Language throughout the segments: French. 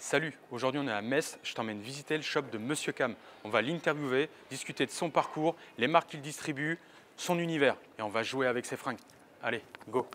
Salut, aujourd'hui on est à Metz, je t'emmène visiter le shop de Monsieur Cam. On va l'interviewer, discuter de son parcours, les marques qu'il distribue, son univers et on va jouer avec ses fringues. Allez, go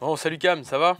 Bon, salut Cam, ça va?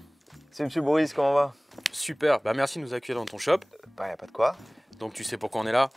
C'est Monsieur Boris, comment on va? Super, bah merci de nous accueillir dans ton shop. Bah, y a pas de quoi. Donc tu sais pourquoi on est là?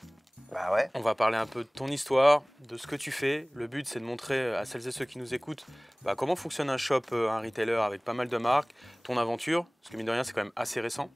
Bah ouais. On va parler un peu de ton histoire, de ce que tu fais. Le but, c'est de montrer à celles et ceux qui nous écoutent bah, comment fonctionne un shop, euh, un retailer avec pas mal de marques, ton aventure, parce que mine de rien, c'est quand même assez récent.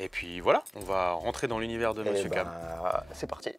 Et puis voilà, on va rentrer dans l'univers de Eh Monsieur ben, Cam. C'est parti.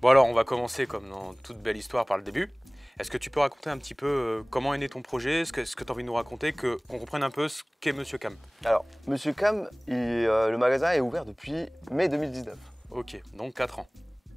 Bon alors, on va commencer comme dans toute belle histoire par le début. Est-ce que tu peux raconter un petit peu euh, comment est né ton projet, ce que, tu as envie de nous raconter, qu'on comprenne un peu ce qu'est Monsieur Cam? Alors, Monsieur Cam, il- euh, le magasin est ouvert depuis mai 2019. Ok, donc 4 ans.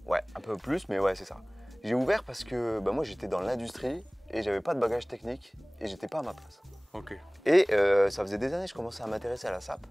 Ouais, un peu plus, mais ouais, c'est ça. J'ai ouvert parce que bah, moi j'étais dans l'industrie et j'avais pas de bagage technique et j'étais pas à ma place. Ok. Et euh, ça faisait des années que je commençais à m'intéresser à la SAP.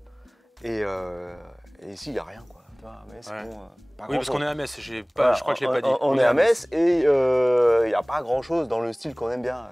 Et, euh, et ici, il n'y a rien, quoi. Tu vois, mais c'est Ouais. bon, euh, pas Oui, parce grand-chose. qu'on est à Metz, j'ai pas, Voilà, je crois que je l'ai on- pas dit. On, on est à Metz et il n'y a pas grand chose dans le style qu'on aime bien.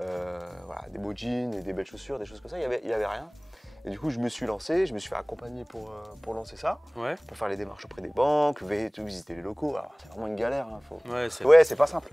Euh, voilà, des beaux jeans et des belles chaussures, des choses comme ça, il n'y avait, il y avait rien. Et du coup, je me suis lancé, je me suis fait accompagner pour, euh, pour lancer ça, Ouais, pour faire les démarches auprès des banques, vi- visiter les locaux. Alors, c'est vraiment une galère. hein, faut- ouais, c'est Ouais, pas simple.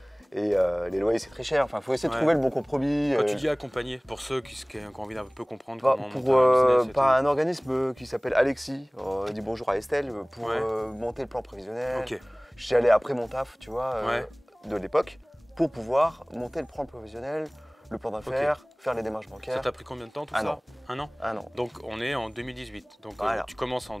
Et euh, les loyers, c'est très cher. Enfin, il faut essayer de trouver le bon compromis. Quand euh, tu dis accompagner, pour ceux qui, qui ont envie d'un peu comprendre bah, comment pour, un euh, par tout. un organisme qui s'appelle Alexis, euh, dit bonjour à Estelle, pour euh, monter le plan prévisionnel, Ok, J'y allais après mon taf, tu vois, euh, de l'époque, pour pouvoir monter le plan professionnel, le plan d'affaires, faire les démarches ça bancaires. t'a pris combien de temps tout Un ça an. Un an Un an. Donc on est en 2018. Donc euh, tu commences en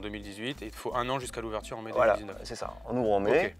2018 et il te faut un an jusqu'à l'ouverture en mai Voilà, 2019. c'est ça. On ouvre en mai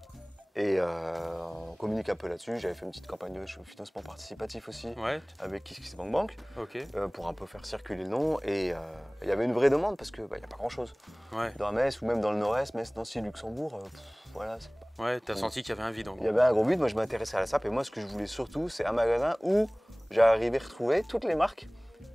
et euh, on communique un peu là-dessus. J'avais fait une petite campagne de financement participatif aussi Ouais, avec KissKissBankBank ok. euh, pour un peu faire circuler le nom. Et euh, il y avait une vraie demande parce qu'il n'y a pas grand-chose. Ouais, Dans Metz ou même dans le Nord-Est, Metz, Nancy, Luxembourg, pff, voilà, c'est ouais, t'as senti qu'il y avait un vide en Il gros. y avait un gros but, moi je m'intéressais à la SAP et moi ce que je voulais surtout c'est un magasin où j'arrivais à retrouver toutes les marques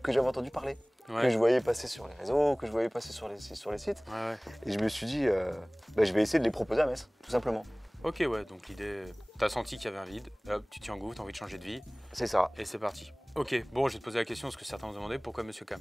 que j'avais entendu parler, que je voyais passer sur les réseaux, que je voyais passer sur les, sur les sites. ouais, ouais. Et je me suis dit, euh, bah, je vais essayer de les proposer à Metz, tout simplement. Ok, ouais, donc l'idée, t'as senti qu'il y avait un vide, hop, tu tiens en goût, t'as envie de changer de vie C'est ça. et c'est parti. Ok, bon, je vais te poser la question parce que certains me demandaient pourquoi Monsieur Cam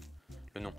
Le nom?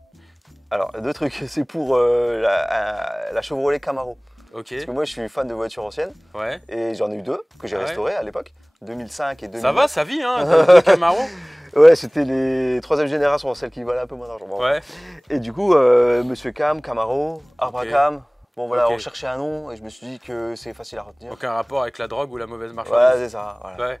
Alors, deux trucs, c'est pour euh, la, euh, la Chevrolet Camaro. Ok, Parce que moi je suis fan de voitures anciennes ouais. et j'en ai eu deux que j'ai ouais restaurées à l'époque, 2005 et 2009. Ça va, ça vit, hein deux Camaro Ouais, c'était les troisième génération, celles qui valaient un peu moins d'argent. Bon. Ouais, Et du coup, euh, Monsieur Cam, Camaro, Arbracam, bon voilà, on cherchait un nom et je me suis dit que c'est facile à retenir. aucun rapport avec la drogue ou la mauvaise marchandise. c'est ça. Voilà. Ouais,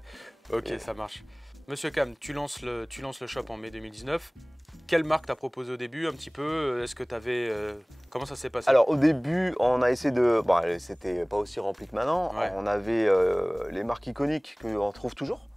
ok, Et- ça marche. Monsieur Cam, tu lances le, tu lances le shop en mai 2019. Quelle marque t'as proposé au début un petit peu? Est-ce que t'avais. euh, comment ça s'est passé? Alors au début, on a essayé de. Bon, c'était pas aussi rempli que maintenant. Ouais. On avait euh, les marques iconiques qu'on trouve toujours.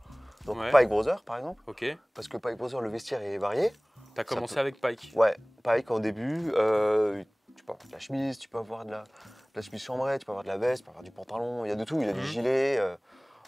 Donc Ouais. Pike Brother par exemple, Ok, parce que Pike Brother, le vestiaire est varié. t'as commencé peut- avec Pike? Ouais, Pike en début, euh, tu peux avoir de la chemise, tu peux avoir de la, de la chemise chambrée, tu peux avoir de la veste, tu peux avoir du pantalon, il y a de tout, il y a Mhm. du gilet. euh,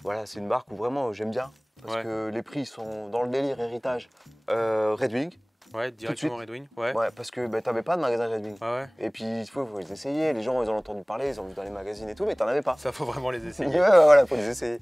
voilà, c'est une marque où vraiment j'aime bien. Parce Ouais. que les prix sont dans le délire héritage. Euh, Red Wing, Ouais, directement. Red Wing. Ouais. ouais, parce que bah, t'avais pas de magasin Red Wing. Ouais, ouais. Et puis il faut, faut les essayer, les gens ils en ont entendu parler, ils ont vu dans les magazines et tout, mais t'en avais pas. Ça faut vraiment les Ouais, essayer. voilà, faut les essayer.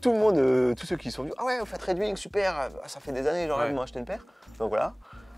Tout le monde, euh, tous ceux qui sont venus, ah ouais, vous faites Red Wing, super, ah, ça fait des années, j'aurais Ouais. aimé m'acheter une paire. Donc voilà,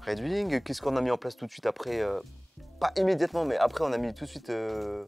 Red Wing, qu'est-ce qu'on a mis en place tout de suite après euh, Pas immédiatement, mais après on a mis tout de suite euh,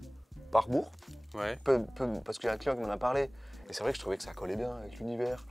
Barbour, Ouais. peu- peu- parce qu'il y a un client qui m'en a parlé, et c'est vrai que je trouvais que ça collait bien avec l'univers.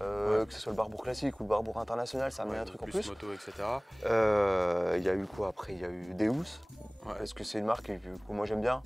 Euh, Ouais. Que ce soit le Barbour classique ou le Barbour international, ça met Ouais, un truc en plus plus. moto, etc. Euh, Il y a eu quoi après? Il y a eu Deus, Ouais. parce que c'est une marque que, que moi j'aime bien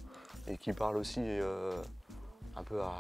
et qui parle aussi euh, un peu à,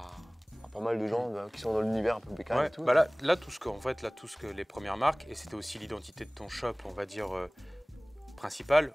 à pas mal de gens euh, qui sont dans l'univers un peu bécane et tout. bah là, là, tout ce que, en fait, là, tout ce que les premières marques, et c'était aussi l'identité de ton shop, on va dire,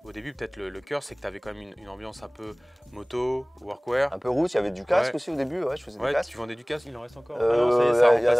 Au début, peut-être le, le cœur, c'est que tu avais quand même une, une ambiance un peu moto, workwear. Un peu rousse, il y avait du casque Ouais. aussi au début, ouais, je faisais Ouais, des casques. tu vendais du casque, il en reste encore Euh, Ah non, ça y est, ça a y a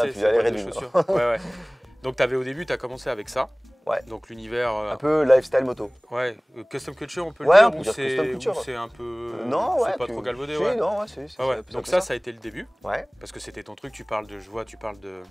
chaussures. Ouais, ouais. Donc, avais, au début, tu as commencé avec ça. Ouais. Donc, l'univers. euh, Un peu lifestyle moto. Ouais, euh, custom culture, on peut Ouais, le dire, dire ou c'est custom culture. ou c'est un peu. Euh, non, c'est ouais. pas tu- trop galvaudé, ouais. non, ouais, c'est. c'est- Ouais, ouais. c'est plus Donc, ça, ça a été le début, Ouais. parce que c'était ton truc. Tu parles de, je vois, tu parles de,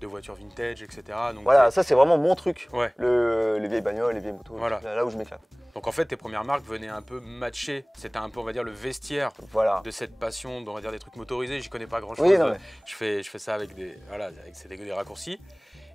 de voitures vintage, etc. Donc, Voilà, ça c'est vraiment mon truc. Ouais. Le, les vieilles bagnoles, les vieilles motos, Voilà. là, où je m'éclate. Donc en fait, tes premières marques venaient un peu matcher. C'était un peu, on va dire, le vestiaire Voilà. de cette passion, on va dire, des trucs motorisés. J'y connais pas grand chose. Oui, non, mais- je, fais, je fais ça avec des, voilà, avec ces- des, des raccourcis.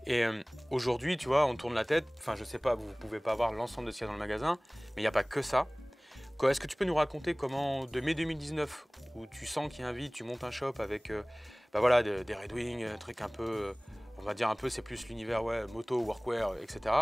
Et euh, aujourd'hui, tu vois, on tourne la tête. Enfin, je sais pas, vous pouvez pas voir l'ensemble de ce qu'il y a dans le magasin, mais il n'y a pas que ça. Est-ce que tu peux nous raconter comment, de mai 2019, où tu sens qu'il y a un vide, tu montes un shop avec euh, bah voilà, de- des Red Wing, un truc un peu, euh, on va dire un peu, c'est plus l'univers ouais, moto, workwear, etc.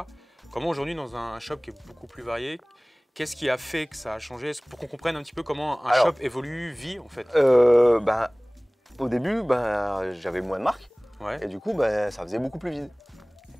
Comment aujourd'hui, dans un shop qui est beaucoup plus varié, qu'est-ce qui a fait que ça a changé? Pour qu'on comprenne un petit peu comment un Alors- shop évolue, vit en fait? Euh, ben, au début, ben, j'avais moins de marques. Ouais. Et du coup, ben, ça faisait beaucoup plus vide.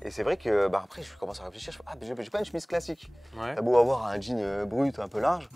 Et c'est vrai que ben, après, je commence à réfléchir. Je fais, ah, j'ai pas une chemise classique. Ouais. T'as beau avoir un jean euh, brut un peu large,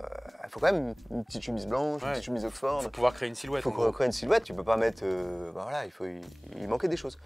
euh, il faut quand même une petite chemise blanche, Ouais. une petite chemise Oxford. Faut pouvoir créer une Il silhouette. faut en gros. créer une silhouette, tu peux pas mettre. euh, ben voilà, il, faut, il, il manquait des choses.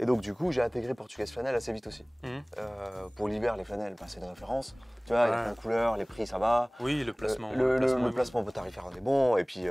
Et donc, du coup, j'ai intégré Portugaise Flanelle assez vite aussi. Mhm. Euh, pour l'hiver, les flanelles, ben, c'est une référence. Tu vois, il y a Ouais. plein de couleurs, les prix, ça va. Oui, le placement. Le, le- le placement tarifaire on est bon, et puis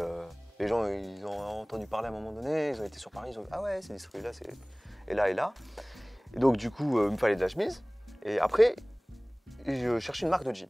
les gens ils ont entendu parler à un moment donné, ils ont été sur Paris, ils ont dit ah ouais c'est distribué là, c'est et là et là. Et donc du coup euh, il me fallait de la chemise, et après je cherchais une marque de jean.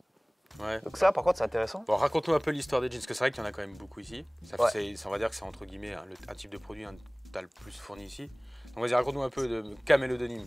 Ouais. Donc ça par contre c'est intéressant. Bon, raconte-nous un peu l'histoire des jeans, parce que c'est vrai qu'il y en a quand même beaucoup ici. Ça, Ouais. c'est- ça, on va dire que c'est entre guillemets un, le- un type de produit, un, t'as le plus fourni ici. Donc vas-y, raconte-nous un peu de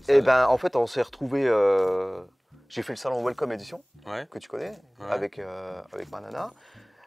ça- Et ben en fait on s'est retrouvé, j'ai fait le salon Welcome Edition Ouais, que tu connais avec euh, avec ma nana.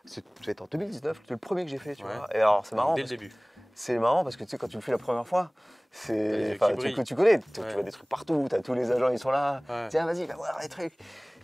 C'est en 2019, c'est le premier que j'ai fait, tu Ouais. vois. Et alors c'est marrant, dès le parce que- début. c'est marrant parce que tu sais quand tu le fais la première fois, c'est, tu, tu connais, tu, Ouais. tu vois des trucs partout, t'as tous les agents ils sont là. Ouais, Tiens, vas-y, va voir les trucs.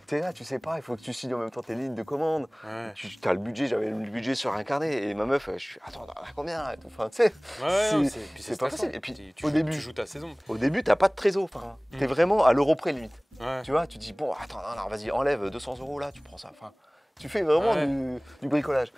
T'es là, tu sais pas, il faut que tu signes en même temps tes lignes de commande. Tu as le budget, j'avais le budget sur un carnet. Et ma meuf, je suis, attends, t'en as combien. Enfin, tu sais, Ouais, C'est- pas facile. Et puis, Tu- tu au joues- début- Tu joues ta saison. au début, t'as pas de trésor. Enfin, t'es Mm. vraiment à l'euro près limite. Tu vois, tu dis, bon, attends, alors vas-y, enlève 200 euros là, tu prends ça. Enfin, tu fais vraiment Ouais. du, du bricolage.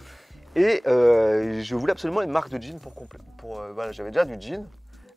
Et euh, je voulais absolument une marque de jean pour compléter. Pour, euh, voilà, j'avais déjà du jean,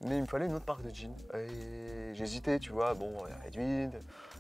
mais il me fallait une autre marque de jean. Et j'hésitais, tu vois, bon, il y a Edwin,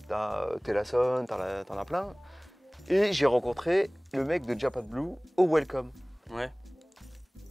t'as euh, Telasson, t'en as, plein. Et j'ai rencontré le mec de Japan Blue au Welcome. Ouais.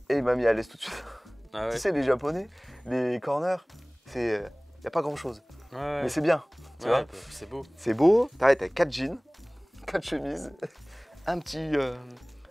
Et il m'a mis à l'aise tout de suite. Ah ouais. Tu sais, les Japonais, les corners, c'est. Il n'y a pas grand chose. Ouais. Mais c'est bien. tu vois. c'est beau. C'est beau, t'as t'as quatre jeans, quatre chemises, un petit, euh,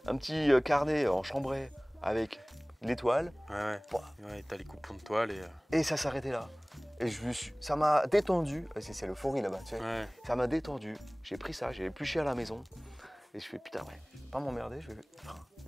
un petit euh, carnet en chambray avec l'étoile, Ouais, ouais. Pouah. Ouais, t'as les coupons de toile et. euh, et ça s'arrêtait là. Et je suis- ça m'a détendu, c'est c'est l'euphorie là-bas, tu sais. Ouais. Ça m'a détendu, j'ai pris ça, j'ai épluché à la maison, et je fais putain, ouais, je vais pas m'emmerder, je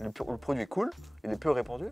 le, produit est cool, il est peu répandu,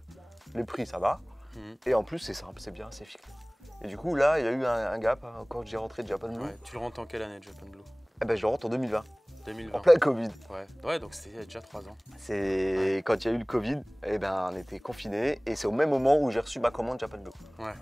les prix ça va, Mhm. et en plus c'est simple, c'est bien, c'est efficace. Et du coup là, il y a eu un, un gap hein, quand j'ai rentré de Japan Blue, Ouais. Tu le rentres en quelle année, Japan Blue? Eh ben, je le rentre en 2020, 2020. en plein Covid. Ouais. Ouais, donc c'était il y a déjà 3 ans. C'est quand il y a eu le Covid, eh ben, on était confinés et c'est au même moment où j'ai reçu ma commande Japan Blue. Ouais.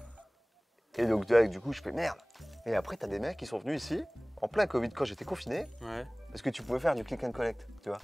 Et donc du coup, je fais merde. Et après, tu as des mecs qui sont venus ici en plein Covid quand j'étais confiné Ouais. parce que tu pouvais faire du click and collect, tu vois.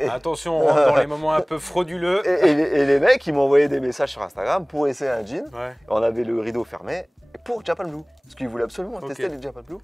Et- Attention, on rentre dans les moments un peu frauduleux. Et, et les, et les mecs, ils m'envoyaient des messages sur Instagram pour essayer un jean. Ouais. On avait le rideau fermé pour Japan Blue parce qu'ils voulaient absolument tester les Japan Blue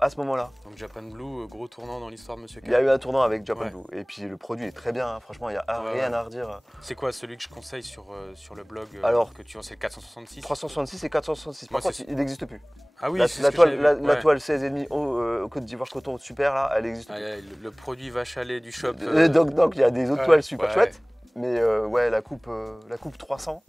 à ce moment-là. Donc Japan Blue, euh, gros tournant dans l'histoire de Monsieur Il y a eu un tournant avec Japan Ouais. Blue et puis le produit est très bien, hein. franchement, il n'y a Ouais, rien ouais. à redire. C'est quoi celui que je conseille sur, euh, sur le blog euh, Alors- que tu c'est le 466 366 et 466. Par Moi, contre, c'est- il n'existe plus. Ah oui, la, toile, la, toile 16,5 au, euh, Côte d'Ivoire coton super là, elle existe Ah, plus. le, le produit vache à lait du shop. Donc donc il y a des autres toiles super chouettes, mais ouais la coupe la coupe 300,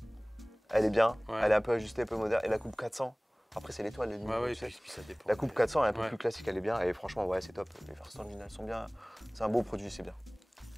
elle est bien, Ouais. elle est un peu ajustée, un peu moderne, et la coupe 400, après c'est l'étoile le Ouais, numéro, ouais, tu sais. puis, puis ça dépend. La coupe 400 est un peu Ouais. plus classique, elle est bien, et franchement ouais c'est top. Les first originales sont bien, c'est un beau produit, c'est bien.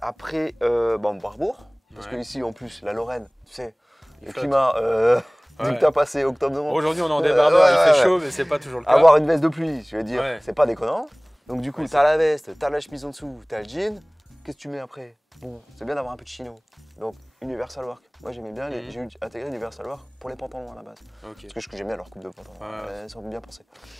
Après euh, bon Barbour, parce que ici en plus la Lorraine, tu sais, Il le flotte. climat, euh, que t'as passé octobre-novembre, Aujourd'hui, on est en Euh, débardeur, il fait chaud, mais c'est pas toujours le cas. Avoir une veste de pluie, je veux dire, c'est pas déconnant. Donc du coup, t'as la veste, t'as la chemise en dessous, t'as le jean. Qu'est-ce que tu mets après? Bon, c'est bien d'avoir un peu de chino. Donc Universal Work. Moi j'aimais bien, les- Mhm. j'ai intégré Universal Work pour les pantalons à la base. Parce que je- j'aime bien leur coupe de pantalons. Ouais, sont bien pensées.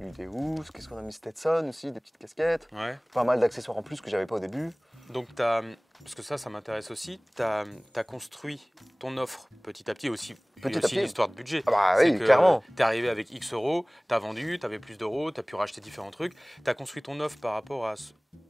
Du Deus, qu'est-ce qu'on a mis Stetson aussi, des petites casquettes. Ouais. Pas mal d'accessoires en plus que j'avais pas au début. Donc, t'as, parce que ça, ça m'intéresse aussi, tu as, construit ton offre petit à petit aussi. Petit aussi petit. l'histoire de budget. Ah bah oui, que clairement. T'es arrivé avec X euros, t'as vendu, t'avais plus d'euros, t'as pu racheter différents trucs. T'as construit ton offre par rapport à,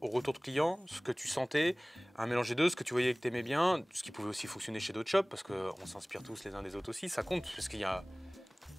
au retour de client, ce que tu sentais, un mélange des deux, ce que tu voyais que t'aimais bien, ce qui pouvait aussi fonctionner chez d'autres shops, parce qu'on s'inspire tous les uns des autres aussi. Ça compte, parce qu'il y a,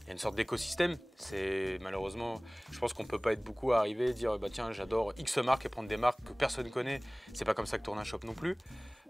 il y a une sorte d'écosystème. C'est malheureusement, je pense qu'on peut pas être beaucoup à arriver et dire bah tiens j'adore X marque et prendre des marques que personne connaît. C'est pas comme ça que tourne un shop non plus.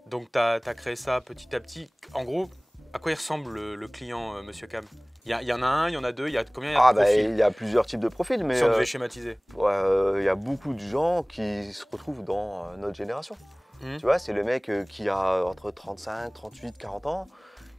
Donc tu as, créé ça petit à petit. En gros, à quoi il ressemble le, le client, euh, Monsieur Cam? Il y, en a un, il y en a deux, il y a combien? Il y a Ah de bah il y a plusieurs types de profils, mais Si on euh, devait schématiser. euh, il y a beaucoup de gens qui se retrouvent dans notre génération. Mhm. Tu vois, c'est le mec qui a entre 35, 38, 40 ans,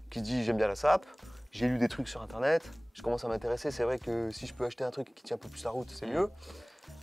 qui dit j'aime bien la SAP, j'ai lu des trucs sur internet, je commence à m'intéresser, c'est vrai que si je peux acheter un truc qui tient un peu plus la route, c'est Mhm. mieux.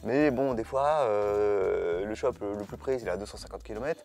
Mais bon, des fois, euh, le shop le le plus près, il est à 250 km.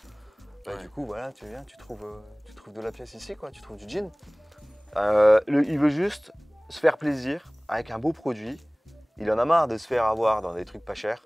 Bah, Ouais. Du coup, voilà, tu viens, tu trouves, euh, tu trouves de la pièce ici, quoi, tu trouves du jean. Euh, le- il veut juste se faire plaisir avec un beau produit. Il en a marre de se faire avoir dans des trucs pas chers.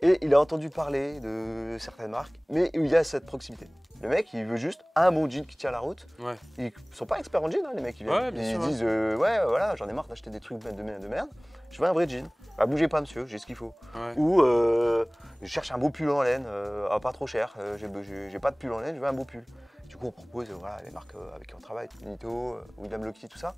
Et il a entendu parler de certaines marques, mais il y a cette proximité. Le mec, il veut juste un bon jean qui tient la route. Ouais. Ils sont pas experts en jean, hein, les mecs. Ils, viennent. Ouais, bien ils sûr, ouais. disent euh, Ouais, voilà, j'en ai marre d'acheter des trucs de merde, de merde. Je veux un vrai jean. Bah, bougez pas, monsieur, j'ai ce qu'il faut. Ouais. Ou euh, je cherche un beau pull en laine, euh, ah, pas trop cher. j'ai- pas de pull en laine, je veux un beau pull. Du coup, on propose voilà, les marques avec qui on travaille, Nito, William Lucky, tout ça.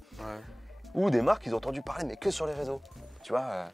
Ou des marques qu'ils ont entendu parler, mais que sur les réseaux. Tu vois,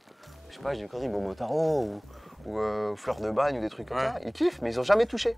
je sais pas, j'ai une connerie, Momotaro ou, ou Fleur de Bagne ou des trucs comme ça. Ils kiffent, mais ils ont jamais touché.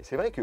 Et c'est vrai que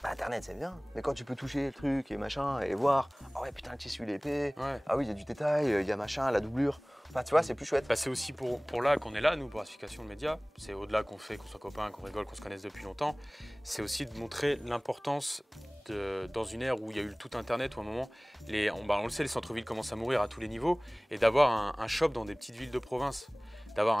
bah, Internet, c'est bien, mais quand tu peux toucher le truc et machin et voir, ah ouais, putain, le tissu il est épais, Ouais. ah oui, il y a du détail, il y a machin, la doublure. Enfin, tu vois, c'est plus chouette. Bah, c'est aussi pour, pour là qu'on est là, nous, pour Assification de Médias. C'est au-delà qu'on fait, qu'on soit copains, qu'on rigole, qu'on se connaisse depuis longtemps. C'est aussi de montrer l'importance de- dans une ère où il y a eu tout Internet, où à un moment, les, on, bah, on le sait, les centres-villes commencent à mourir à tous les niveaux, et d'avoir un, un shop dans des petites villes de province. D'avoir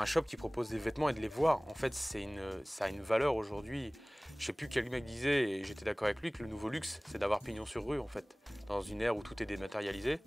un shop qui propose des vêtements et de les voir. En fait, c'est une, ça a une valeur aujourd'hui. Je sais plus quel mec disait, et j'étais d'accord avec lui, que le nouveau luxe, c'est d'avoir pignon sur rue, en fait. Dans une ère où tout est dématérialisé.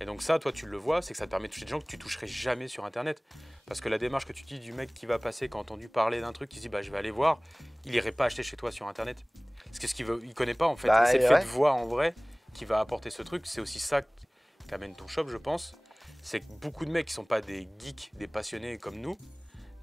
Et donc ça, toi, tu le vois, c'est que ça te permet de toucher des gens que tu toucherais jamais sur Internet. Parce que la démarche que tu dis du mec qui va passer, qui a entendu parler d'un truc, qui se dit bah je vais aller voir, il irait pas acheter chez toi sur Internet. Parce que ce qu'il veut, il connaît pas en fait. Bah, c'est le ouais. fait de voir en vrai qui va apporter ce truc. C'est aussi ça qui amène ton shop, je pense. C'est que beaucoup de mecs qui sont pas des geeks, des passionnés comme nous,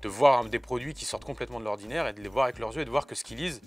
de voir des produits qui sortent complètement de l'ordinaire et de les voir avec leurs yeux et de voir que ce qu'ils lisent,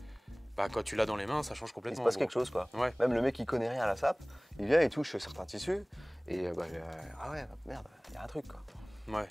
bah, quand tu l'as dans les mains, ça change Il complètement. se passe quelque chose, quoi. Ouais. Même le mec qui connaît rien à la SAP, il vient, il touche certains tissus, et euh, bah, euh, ah ouais, merde, il y a un truc, quoi. Ouais.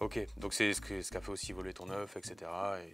Ok, donc c'est ce que- ce fait aussi évoluer ton œuf, etc.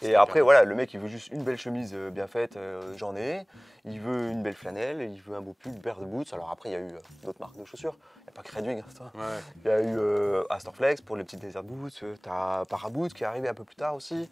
Et, Et après, voilà, le mec, il veut juste une belle chemise euh, bien faite, euh, j'en ai. Il veut une belle flanelle, il veut un beau pull, paire de boots. Alors après, il y a eu d'autres marques de chaussures. Pas que toi. Ouais, Il y a eu euh, Astorflex pour les petites desert boots. euh, T'as Paraboot qui est arrivé un peu plus tard aussi.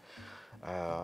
Euh,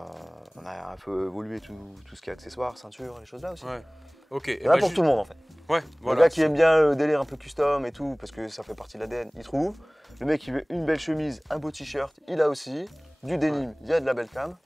on a un peu évolué tout, tout ce qui est accessoires, ceinture, les choses là aussi. ouais. Ok, et y en a bah, pour tout le monde en fait. Ouais, Le gars qui aime bien le délire un peu custom et tout, parce que ça fait partie de l'ADN, il trouve. Le mec qui veut une belle chemise, un beau t-shirt, il a aussi. Du denim, il y a de la belle cam.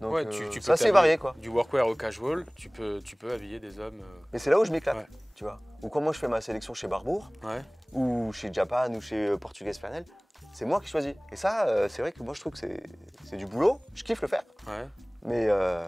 Donc Ouais, tu, tu peux c'est varié quoi. Du workwear au casual, tu peux, tu peux habiller des hommes. euh, Mais c'est là où je m'éclate, tu vois. Ou quand moi je fais ma sélection chez Barbour, Ouais, ou chez Japan, ou chez euh, Portugaise Flanelle, c'est moi qui choisis. Et ça, euh, c'est vrai que moi je trouve que c'est du boulot, je kiffe le faire, ouais. mais euh,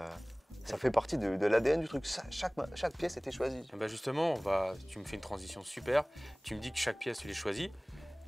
ça fait partie de, de l'ADN du truc. Ça, chaque, pièce était choisie. Et bah justement, on va, tu me fais une transition super. Tu me dis que chaque pièce, tu les choisis.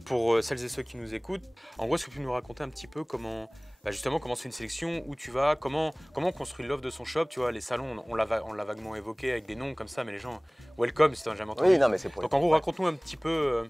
Pour euh, celles et ceux qui nous écoutent, en gros, est-ce que tu peux nous raconter un petit peu comment, bah, justement, comment c'est une sélection, où tu vas, comment, comment on construit l'offre de son shop Tu vois, les salons, on, on l'a vaguement évoqué avec des noms comme ça, mais les gens, welcome, si t'as jamais entendu. Oui, non, mais c'est pour Donc en gros, raconte-nous un petit peu euh,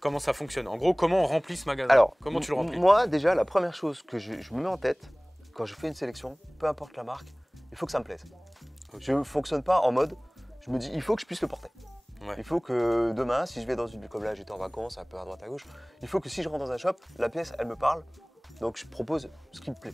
comment ça fonctionne. En gros, comment on remplit ce magasin? Alors, comment tu le remplis? Moi, déjà, la première chose que je, je me mets en tête quand je fais une sélection, peu importe la marque, il faut que ça me plaise. Je ne fonctionne pas en mode, je me dis, il faut que je puisse le porter. Ouais. Il faut que demain, si je vais dans une comme là, j'étais en vacances, un peu à droite à gauche, il faut que si je rentre dans un shop, la pièce, elle me parle. Donc je propose ce qui me plaît.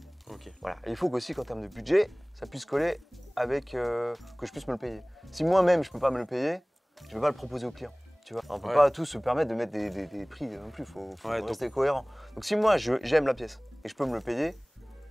Voilà. Et il faut qu'aussi qu'en termes de budget, ça puisse coller avec euh, que je puisse me le payer. Si moi-même je peux pas me le payer, je ne vais pas le proposer au client. Tu vois, on ne peut Ouais. pas tous se permettre de mettre des, des- des prix non plus. Il faut, faut Ouais, donc- rester cohérent. Donc si moi j'aime la pièce et je peux me le payer,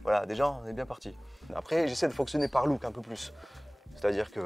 voilà, déjà on est bien parti. Après, j'essaie de fonctionner par look un peu plus. C'est-à-dire que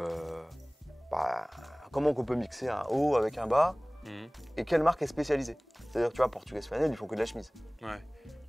bah, comment on peut mixer un haut avec un bas Mhm. et quelle marque est spécialisée? C'est-à-dire que tu vois, Portugaise Flanelle, ils font que de la chemise. Ouais.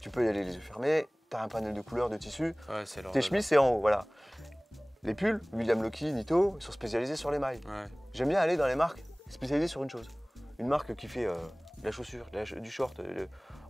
Tu peux y aller les yeux fermés, tu as un panel de couleurs, de tissus. Ouais. Tes chemises, c'est en haut, voilà. Les pulls, William Lucky, Nito, sont spécialisés sur les mailles. Ouais. J'aime bien aller dans les marques spécialisées sur une chose. Une marque qui fait euh, de la chaussure, de la ch- du short, euh,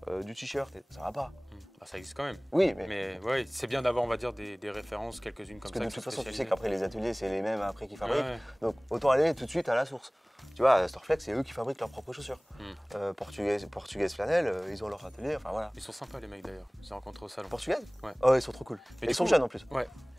euh, du t-shirt, ça va pas. Mhm. Bah, ça existe quand même. Oui, mais, Mais ouais, c'est bien d'avoir, on va dire, des, des références, quelques-unes comme parce que ça. de toute façon, tu sais qu'après les ateliers, c'est les mêmes après qui fabriquent. Donc autant aller tout de suite à la source. Tu vois, Storeflex, c'est eux qui fabriquent leurs propres chaussures. Hmm. Euh, Portugaise, Portugaise Flanelle, euh, ils ont leur atelier. Enfin voilà. Ils sont sympas les mecs d'ailleurs. Je les ai rencontrés au salon. Portugaise Ouais. Oh, ils sont trop cool. Mais ils sont coup- jeunes en plus.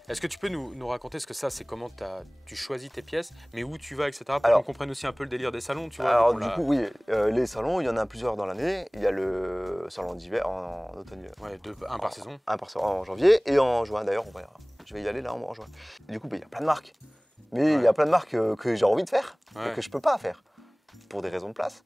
Est-ce que tu peux nous, nous raconter ce que ça, c'est comment tu choisis tes pièces, mais où tu vas, etc. Pour qu'on comprenne aussi un peu le délire des salons, tu vois. Alors du coup, oui, euh, les salons, il y en a plusieurs dans l'année. Il y a le salon d'hiver en, en automne, Ouais, deux- un par saison. un par en janvier et en juin. D'ailleurs, on va, je vais y aller là en, en juin. Du coup, bah, il y a plein de marques. Mais il y a plein de marques euh, que j'ai envie de faire Ouais. et que je peux pas faire pour des raisons de place.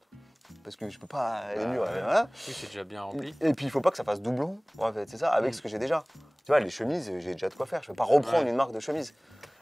Parce que je peux pas les Bah, murs. ouais. euh, voilà. Oui, c'est déjà bien rempli. Et puis il faut pas que ça fasse doublon, en fait, c'est ça, avec Mm. ce que j'ai déjà. Tu vois, les chemises, j'ai déjà de quoi faire. Je peux pas reprendre une marque de chemise.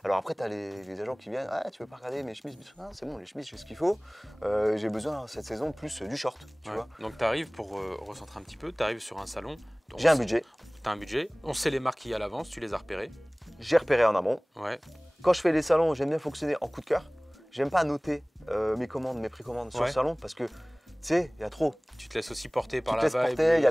Alors après, tu as les, les agents qui viennent, ah, tu veux pas regarder mes chemises Ah, C'est bon, les chemises, j'ai ce qu'il faut. Euh, j'ai besoin cette saison plus du short, tu Ouais. vois. Donc tu arrives, pour euh, recentrer un petit peu, tu arrives sur un salon. on J'ai un budget, T'as un budget, on sait les marques qu'il y a à l'avance, tu les as repérées. j'ai repéré en amont. Ouais. Quand je fais les salons, j'aime bien fonctionner en coup de cœur. J'aime pas noter euh, mes commandes, mes précommandes sur Ouais. le salon parce que, tu sais, il y a trop. Tu te laisses aussi porter Tu par te la laisses porter, il y a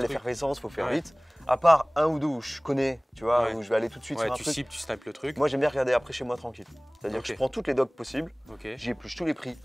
l'effervescence, faut faire Ouais. vite. À part un ou deux où je connais, tu vois, Ouais. où je vais aller tout de suite Ouais, sur un tu truc. cibles, tu snipes le truc. Moi, j'aime bien regarder après chez moi tranquille. C'est-à-dire que je prends toutes les docs possibles, j'épluche tous les prix,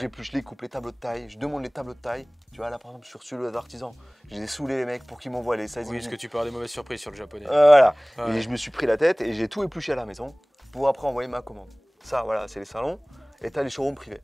j'épluche les coupes, les tableaux de taille, je demande les tableaux de taille. Tu vois, là par exemple, sur celui d'artisan, j'ai saoulé les mecs pour qu'ils m'envoient les sizing. Oui, est-ce que tu peux avoir des mauvaises surprises sur le japonais Euh, voilà. Et je me suis pris la tête et j'ai tout épluché à la maison pour après envoyer ma commande. Ça, voilà, c'est les salons. Et tu as les showrooms privés.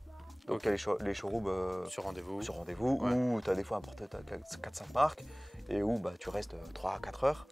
Donc, tu as les, show- les showrooms euh, Sur rendez-vous. sur rendez-vous Ouais. où tu as des fois un portrait, 4-5 marques et où bah, tu restes 3 à 4 heures.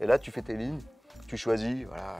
Et là, tu fais tes lignes, tu choisis, voilà.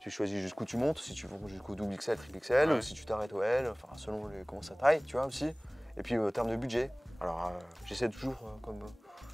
Tu choisis jusqu'où tu montes, si tu vas jusqu'au double XL, triple XL, Ouais. ou si tu t'arrêtes au L, enfin selon les- comment ça taille, tu vois aussi. Et puis en termes de budget, alors euh, j'essaie toujours, euh, comme euh,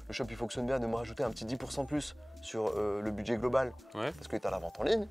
le shop il fonctionne bien, de me rajouter un petit 10% plus sur euh, le budget global, Ouais. parce que tu as la vente en ligne.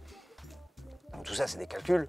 Donc tout ça, c'est des calculs.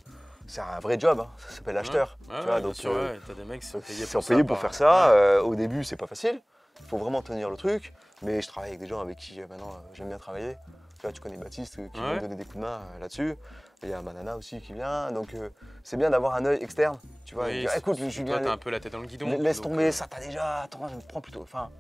C'est un vrai job, hein. ça s'appelle acheteur. Ouais, tu ouais, vois, bien donc, sûr, euh, t'as des mecs qui sont payés pour sont payés ça. pour faire ça. Euh, au début, c'est pas facile. Il faut vraiment tenir le truc. Mais je travaille avec des gens avec qui euh, maintenant j'aime bien travailler. Tu vois, tu connais Baptiste qui me donner des coups de main là-dessus. Il y a Manana aussi qui vient. Donc euh, c'est bien d'avoir un œil externe. Tu vois, Oui, dire, écoute, Toi, Julien, t'as un peu la tête dans le guidon. laisse donc, tomber, ça t'as déjà. Attends, je me prends plutôt. Enfin,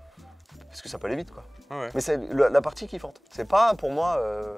parce que ça peut aller vite, quoi. ouais. Mais c'est la, la partie kiffante. C'est pas pour moi. euh,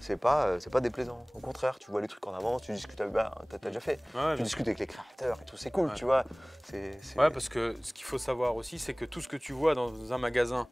c'est pas, euh, c'est pas déplaisant. Au contraire, tu vois les trucs en avance, tu discutes avec. Bah, t'as déjà fait. Ouais, Tu discutes avec les créateurs et tout, c'est cool, Ouais. tu vois. C'est, Ouais, parce que ce qu'il faut savoir aussi, c'est que tout ce que tu vois dans un magasin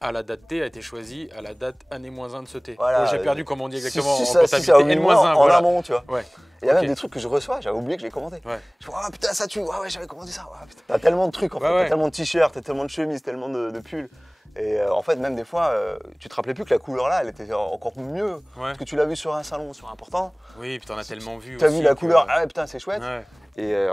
à la date T a été choisi à la date année moins 1 de ce T. Voilà. Oh, J'ai perdu comment on dit Si- exactement si, en ça, si comptabilité. ça N minimum moins 1, en voilà. amont, tu vois. Ouais. Il y a même des trucs que je reçois, j'avais oublié que je les commandé. Ouais. Je vois, ah putain, ça tue, ah ouais, j'avais commandé ça. putain. T'as tellement de trucs en Ouais, fait, ouais. t'as tellement de t-shirts, t'as tellement de chemises, tellement de, de pulls. Et euh, en fait, même des fois, euh, tu te rappelais plus que la couleur là, elle était encore mieux. Ouais. Parce que tu l'as vu sur un salon, sur un portant. Oui, puis t'en as tellement vu. T'as vu la que- couleur, ah ouais, putain, c'est chouette. Ouais. Et euh,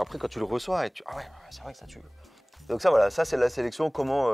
après, quand tu le reçois, et tu, ah ouais, ouais, c'est vrai que ça tue. Donc ça, voilà, ça c'est la sélection, comment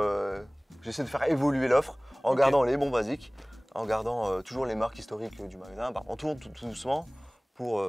j'essaie de faire évoluer l'offre en gardant les bons basiques, en gardant toujours les marques historiques du magasin. Bah, on tourne tout, tout doucement pour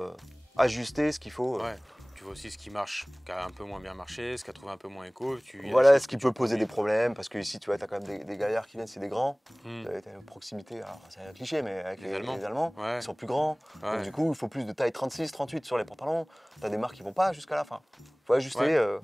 ajuster ce qu'il faut. Ouais. Tu vois aussi ce qui marche, qui a un peu moins bien marché, ce qui a trouvé un peu moins écho. Tu Voilà ce qui peut poser des problèmes, parce que ici, tu vois, tu as quand même des, des gaillards qui viennent, c'est des grands. Hmm. Tu as une proximité, alors c'est un cliché, mais avec Les les, Allemands. les Allemands, Ouais. ils sont plus grands. Ouais. Donc du coup, il faut plus de taille 36, 38 sur les pantalons. Tu as des marques qui vont pas jusqu'à la fin. Il faut ajuster. Ouais. euh.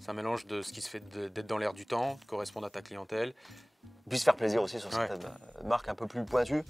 C'est un mélange de ce qui se fait d'être dans l'air du temps, de correspondre à ta clientèle. Puis se faire plaisir aussi sur Ouais. certaines euh, marques un peu plus pointues.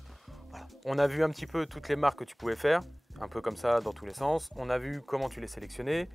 On a vu un petit peu toutes les marques que tu pouvais faire, un peu comme ça dans tous les sens. On a vu comment tu les sélectionnais.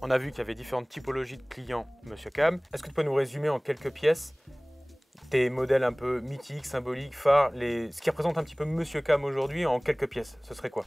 On a vu qu'il y avait différentes typologies de clients, Monsieur Cam. Est-ce que tu peux nous résumer en quelques pièces tes modèles un peu mythiques, symboliques, phares, les... ce qui représente un petit peu Monsieur Cam aujourd'hui en quelques pièces? Ce serait quoi?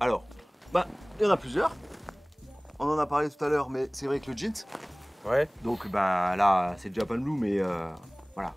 Alors, bah, il y en a plusieurs. On en a parlé tout à l'heure, mais c'est vrai que le jeans, Ouais, donc bah là c'est Japan Blue, mais euh, voilà.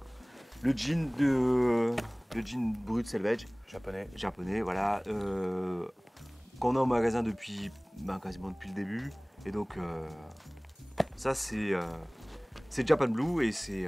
Le jean de le jean brut selvage japonais. japonais, voilà, euh, qu'on a au magasin depuis bah, quasiment depuis le début. Et donc euh, ça c'est euh, c'est Japan Blue et c'est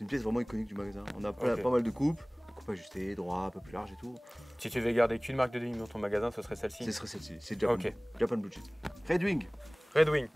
une pièce vraiment iconique du magasin. On a pas mal de coupes, coupes ajustées, droit, un peu plus large et tout. Si tu devais garder qu'une marque de denim dans ton magasin, ce serait Ce celle-ci. serait celle-ci, c'est Japan. Japan Blue jeans. Red Wing. Red Wing.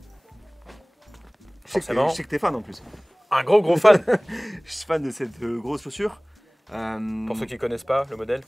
Je sais que t'es- Forcément. je sais que t'es fan en plus. Un gros gros fan Je suis fan de cette grosse chaussure. Pour ceux qui connaissent pas le modèle.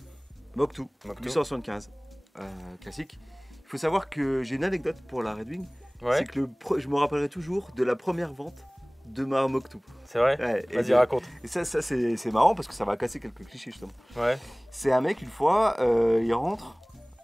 Moktu, Moktu. 875, euh, classique. Il faut savoir que j'ai une anecdote pour la Red Wing. Ouais, C'est que le pre- je me rappellerai toujours de la première vente de ma Moktu. c'est vrai. Ouais, et Vas-y, de- raconte. et ça, ça c'est c'est marrant parce que ça va casser quelques clichés justement. Ouais, C'est un mec, une fois, euh, il rentre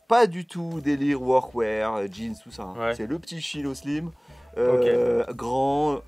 pas du tout délire workwear, euh, jeans, tout ça. hein. Ouais. C'est le petit chilo slim, euh, grand,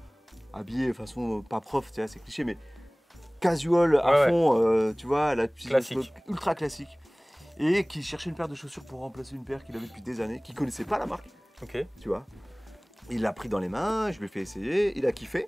habillé de façon pas prof, tu vois, c'est cliché, mais casual à Ouais, ouais. fond, euh, tu vois, la petite Classique. ultra classique. Et qui cherchait une paire de chaussures pour remplacer une paire qu'il avait depuis des années, qui connaissait pas la marque, Ok. tu vois. Il l'a pris dans les mains, je lui ai fait essayer, il a kiffé.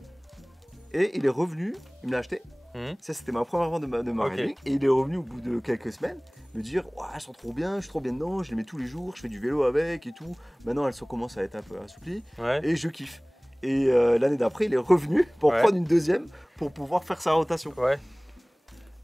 Et il est revenu, il me l'a acheté. Mhm. Ça, c'était ma première vente de ma, de. Et il est revenu au bout de quelques semaines me dire Ouais, elles sont trop bien, je suis trop bien dedans, je les mets tous les jours, je fais du vélo avec et tout. Maintenant, elles sont, commencent à être un peu assouplies Ouais. et je kiffe. Et euh, l'année d'après, il est revenu pour Ouais. prendre une deuxième pour pouvoir faire sa rotation.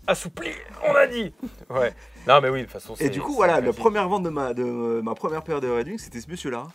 Assoupli, on a dit. Ouais. Non, mais oui, de toute façon, Et du coup, voilà, la première vente de ma, de ma première paire de Redwing, c'était ce monsieur-là.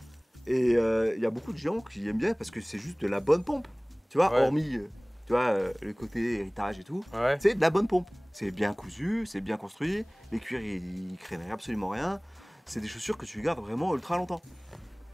Et euh, il y a beaucoup de gens qui aiment bien parce que c'est juste de la bonne pompe. Tu vois, Ouais. hormis euh, tu vois, euh, le côté héritage et tout. Ouais. C'est de la bonne pompe. C'est bien cousu, c'est bien construit. Les cuirs, ils, ils craignent absolument rien. C'est des chaussures que tu gardes vraiment ultra longtemps.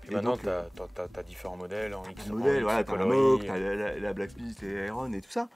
Puis Et maintenant, tu as, différents modèles en X T'as le en modèle, X voilà, t'as la la, la, la Blackbeast et Iron et tout ça.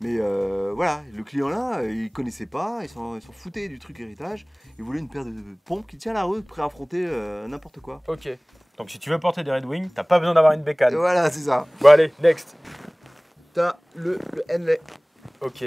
Mais euh, voilà, le client là, euh, il connaissait pas, ils s'en foutaient du truc héritage. Il voulait une paire de pompes qui tient la route, prêt à affronter euh, n'importe quoi. Ok. Donc si tu veux porter des Red Wings, t'as pas besoin d'avoir une bécane. Voilà, c'est ça. Bon allez, next. T'as le, le Henley. Ok.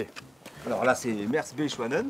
Alors là, c'est Merz B. Schwanen.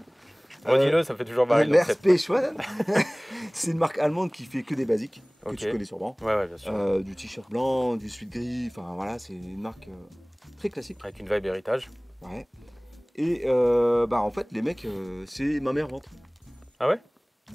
Redis-le, ça fait toujours Euh, varier. Merz B. Schwanen. c'est une marque allemande qui fait que des basiques, que Ok. tu connais sûrement. Ouais, ouais, bien sûr. Euh, du t-shirt blanc, du sweat gris, enfin voilà, c'est une marque euh, très classique. Avec une vibe héritage. Ouais. Et euh, bah en fait, les mecs, euh, c'est ma mère vente. Ah ouais?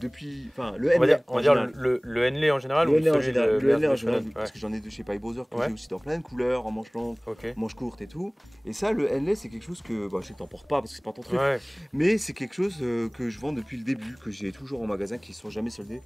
Depuis, enfin le On va dire, on va dire le, le Henley en général Le ou Henley en général, le Henley en Merz général, Schwanen parce que j'en ai de chez Pie Brother que Ouais. j'ai aussi dans plein de couleurs, en manche longue, Ok. manche courte et tout. Et ça, le Henley, c'est quelque chose que, bah, je sais que t'en portes pas parce que c'est pas ton truc, Ouais. mais c'est quelque chose euh, que je vends depuis le début, que j'ai toujours en magasin, qui sont jamais soldés.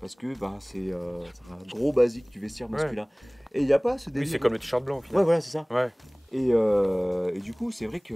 Parce que bah, c'est euh, un gros basique du vestiaire Ouais. masculin. Et il n'y a pas ce délire. c'est comme le t-shirt blanc au final. Ouais, voilà, c'est ça. Ouais. Et, euh, et du coup, c'est vrai que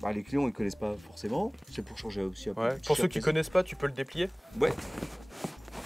bah, les clients ils connaissent pas forcément. C'est pour changer aussi un peu. Ouais. Pour ceux qui connaissent pas, tu peux le déplier. Ouais.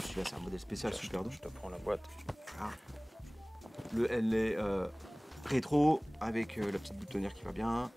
Celui-là, c'est un modèle spécial super doux. Je te prends la boîte. Le Henley euh, rétro avec euh, la petite boutonnière qui va bien.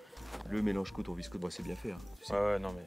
Le mélange coton viscose, bah, c'est bien fait. hein, tu sais. Ouais, ouais, non mais.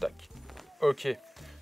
Tac. Ok.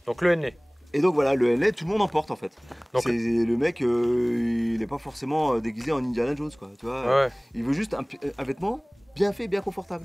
Donc le Henley. Et donc voilà, le Henley, tout le monde en porte en fait. Donc- c'est le mec, euh, il n'est pas forcément euh, déguisé en Indiana Jones quoi. Tu vois, Ouais. il veut juste un, pi- un vêtement bien fait, bien confortable,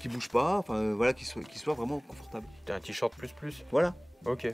qui bouge pas, enfin euh, voilà, qui soit, qui soit vraiment confortable. T'as un t-shirt plus plus. Voilà. Ok.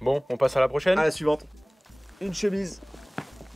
Bon, on passe à la prochaine. À la suivante. Une chemise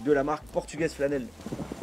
de la marque portugaise Flanelle.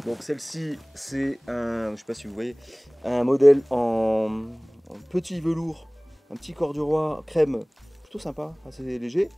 Donc celle-ci, c'est un, je sais pas si vous voyez, un modèle en, en petit velours, un petit corduroy crème, plutôt sympa, assez léger,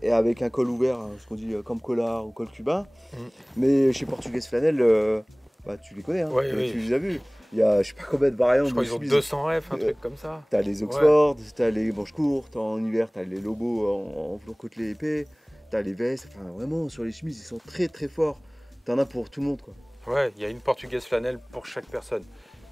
et avec un col ouvert, hein, ce qu'on dit euh, comme collard ou col cubain. Mhm. Mais chez portugaise Flanelle, euh, bah, tu les connais, hein, Ouais, tu, oui. tu les as vus. Il y a je sais pas combien de variantes Je crois qu'ils ont chemises. 200 ref, un Euh, truc comme ça. T'as les Oxford, t'as les manches courtes, en hiver t'as les lobos en, en velours côtelé épais, t'as les vestes, enfin vraiment sur les chemises ils sont très très forts. T'en as pour tout le monde quoi. Ouais, il y a une portugaise flanelle pour chaque personne.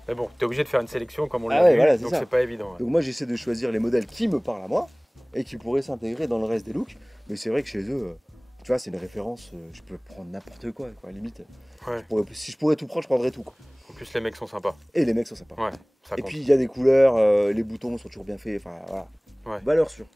Mais bon, t'es obligé de faire une sélection comme on Ah l'a ouais, vu, voilà, donc c'est pas évident. ouais. Donc moi j'essaie de choisir les modèles qui me parlent à moi et qui pourraient s'intégrer dans le reste des looks. Mais c'est vrai que chez eux, euh, tu vois, c'est une référence, euh, je peux prendre n'importe quoi, quoi, limite. Ouais. Je pourrais- si je pourrais tout prendre, je prendrais tout. Quoi. En plus, les mecs sont sympas. Et les mecs sont sympas. Ouais, ça et puis il y a des couleurs, euh, les boutons sont toujours bien faits, enfin voilà. Ouais. Valeur sûre.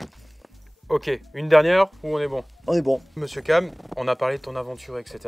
Ok, une dernière ou on est bon? On est bon. Monsieur Cam, on a parlé de ton aventure, etc.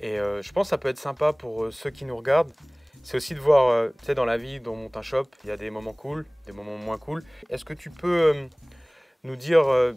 Et euh, je pense que ça peut être sympa pour euh, ceux qui nous regardent. C'est aussi de voir, euh, tu sais, dans la vie, dont monte un shop, il y a des moments cool, des moments moins cool. Est-ce que tu peux nous dire euh,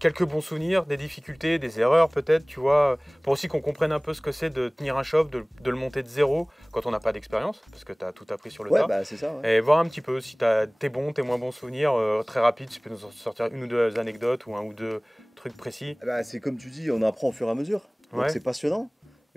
quelques bons souvenirs, des difficultés, des erreurs peut-être, tu vois, pour aussi qu'on comprenne un peu ce que c'est de tenir un shop, de, de le monter de zéro quand on n'a pas d'expérience, parce que tu as tout appris sur le Ouais, tas. bah c'est ça. ouais. Et voir un petit peu si tu tes bons, tes moins bons souvenirs, euh, très rapide, si tu peux nous en sortir une ou deux anecdotes ou un ou deux trucs précis. Bah, c'est comme tu dis, on apprend au fur et à mesure. Donc Ouais. c'est passionnant.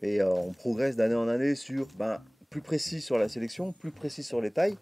Et euh, on progresse d'année en année sur ben, plus précis sur la sélection, plus précis sur les tailles.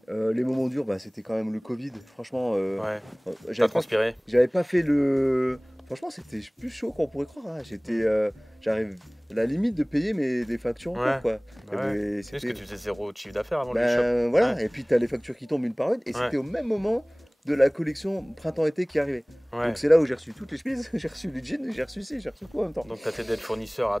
Euh, les moments durs, bah, c'était quand même le Covid. Franchement, euh, Ouais, euh, j'avais pas, transpiré. j'avais pas fait le. Franchement, c'était plus chaud qu'on pourrait croire. hein. J'étais, euh, j'arrive à la limite de payer mes des factures en Ouais. cours, quoi. Bah ouais. Et C'est c'était- que tu faisais zéro chiffre d'affaires avant le shop. ben, voilà. Et puis t'as les factures qui tombent une par une. Et c'était au même moment de la collection printemps-été qui arrivait. Donc c'est là où j'ai reçu toutes les chemises, j'ai reçu les jeans, j'ai reçu ci, j'ai reçu tout en même temps. Donc t'as été d'être fournisseur à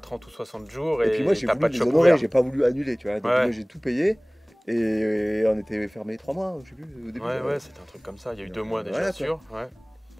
30 ou 60 jours et, Et, puis moi j'ai pas de j'ai pas voulu annuler, tu vois. Donc moi j'ai tout payé et on était fermé trois mois, je sais plus au début. Ouais, euh, ouais, c'était un truc comme ça. Il y a eu deux mois déjà Voilà, sûr. Ouais.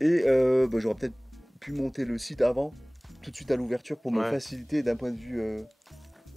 Et euh, bah, j'aurais peut-être pu monter le site avant, tout de suite à l'ouverture, pour me Ouais. faciliter d'un point de vue euh,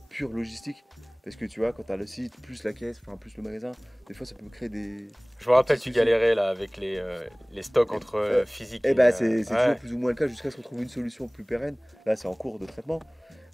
pur logistique. Parce que tu vois, quand tu as le site, plus la caisse, enfin plus le magasin, des fois ça peut créer des. Je me rappelle, tu galérais là avec les, euh, les stocks entre euh, physique Et et. bah euh, c'est ouais. toujours plus ou moins le cas jusqu'à ce qu'on trouve une solution plus pérenne. Là c'est en cours de traitement.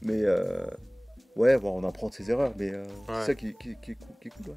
Mais euh, ouais, bon, on apprend de ses erreurs, mais euh, Ouais. c'est ça qui, qui- qui est cool. qui est cool, ouais.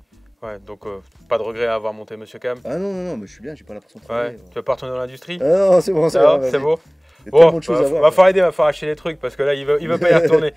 Ouais, donc euh, pas de regret à avoir monté Monsieur Cam. Ah non, non, non, mais je suis bien, j'ai pas l'impression de Ouais, travailler. tu veux pas retourner dans l'industrie? Ah non, c'est bon, c'est bon. c'est beau Il y a Bon, tellement de choses bah, à voir. va falloir aider, va falloir acheter des trucs parce que là, il veut, il veut pas y retourner.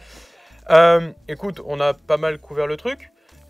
Euh, écoute, on a pas mal couvert le truc.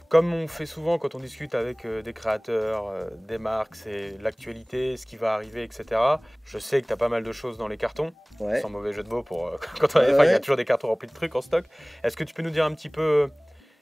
Comme on fait souvent quand on discute avec euh, des créateurs, euh, des marques, c'est l'actualité, ce qui va arriver, etc. Je sais que tu as pas mal de choses dans les cartons, Ouais. sans mauvais jeu de mots, pour, euh, quand on Ouais, il y a toujours des cartons remplis de trucs en stock. Est-ce que tu peux nous dire un petit peu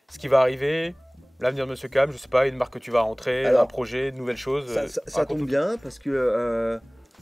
ce qui va arriver, l'avenir de Monsieur Cam, je sais pas, une marque que tu vas rentrer, Alors, un projet, de nouvelles choses Ça, ça- ça raconte tombe bien parce que euh,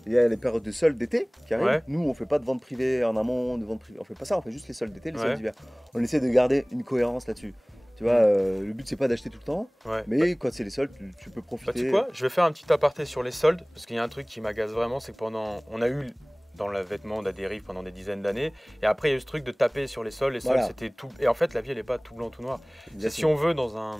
il y a les périodes de soldes d'été qui arrivent. Ouais. Nous, on fait pas de vente privée en amont, de vente privée. On fait pas ça, on fait juste les soldes d'été, les Ouais. soldes d'hiver. On essaie de garder une cohérence là-dessus. Tu vois, euh, le but c'est pas d'acheter tout le temps, Ouais. mais quand c'est les soldes, tu, tu peux Bah, profiter. tu sais quoi Je vais faire un petit aparté sur les soldes, parce qu'il y a un truc qui m'agace vraiment, c'est que pendant. On a eu dans le vêtement de la dérive pendant des dizaines d'années, et après il y a eu ce truc de taper sur les soldes, les soldes Voilà. c'était tout. Et en fait, la vie elle est pas tout blanc, tout noir. C'est si on veut dans un.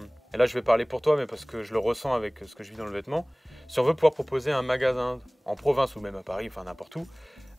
Et là je vais parler pour toi, mais parce que je le ressens avec ce que je vis dans le vêtement. Si on veut pouvoir proposer un magasin en province ou même à Paris, enfin n'importe où,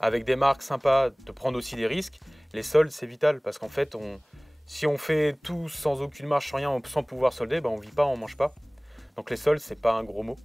avec des marques sympas, de prendre aussi des risques, les soldes c'est vital, parce qu'en fait, on. Si on fait tout sans aucune marge, sans rien, sans pouvoir solder, ben on vit pas, on mange pas. Donc les soldes, c'est pas un gros mot.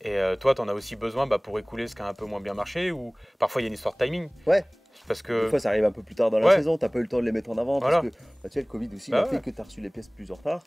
Et euh, toi, tu en as aussi besoin bah, pour écouler ce qui a un peu moins bien marché ou parfois il y a une histoire de timing. Ouais. Parce Des que fois, ça arrive un peu plus tard dans la Ouais. saison, t'as pas eu le temps de les mettre en avant Voilà. parce que bah, tu sais, le Covid aussi Bah a fait ouais. que tu as reçu les pièces plus en retard.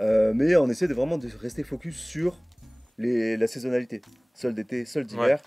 Euh, mais on essaie de vraiment de rester focus sur les, la saisonnalité. Solde d'été, solde d'hiver.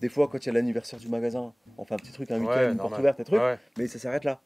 Des fois, quand il y a l'anniversaire du magasin, on fait un petit truc, un week-end, une porte ouverte, des trucs, Ouais, mais ça s'arrête là.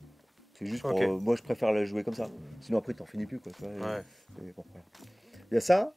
C'est juste pour. Euh, moi, je préfère la jouer comme ça. Sinon, après, t'en finis plus. Quoi, tu vois, et- ouais. et bon, voilà. Il y a ça.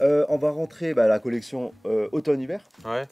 Euh, on va rentrer bah, la collection euh, automne-hiver. ouais,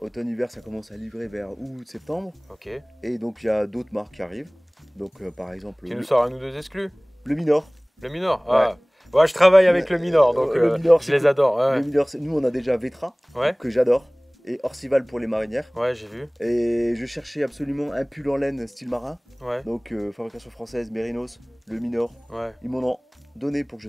Automne-hiver, ça commence à livrer vers août-septembre. ok. Et donc, il y a d'autres marques qui arrivent. Donc, par exemple, Tu nous sors un ou deux exclus? Le Minor. Le Minor? Ah. Ouais, je travaille avec le Minor, donc le Minor, je les cool. adore. Ouais, Le Minor, nous, on a déjà Vetra, que j'adore. Et Orcival pour les marinières. ouais, j'ai vu. Et je cherchais absolument un pull en laine style marin. Ouais, Donc, euh, fabrication française, Mérinos, le Minor. ouais, Ils m'en ont donné pour que je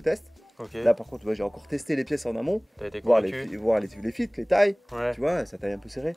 teste. ok. Là, par contre, ouais, j'ai encore testé les pièces en amont. Été voir les, voir les, les fits, les tailles, Ouais, tu vois, ça taille un peu serré.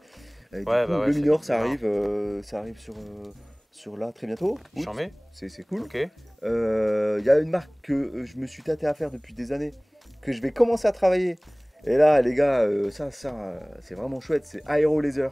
Et du coup, bah ouais, le minor, ça arrive, euh, ça arrive sur, euh, sur là très bientôt. août. j'en mets C'est cool. Ok. Il y a une marque que je me suis tâté à faire depuis des années, que je vais commencer à travailler. Et là, les gars, euh, ça, ça, euh, c'est vraiment chouette. C'est Aero Laser.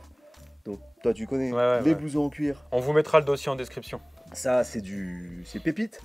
Donc, toi, tu connais Ouais, ouais, les ouais. blousons en cuir. On vous mettra le dossier en description. Ça, c'est du, c'est pépite.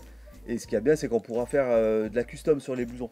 Et ce qui est bien, c'est qu'on pourra faire euh, de la custom sur les blousons.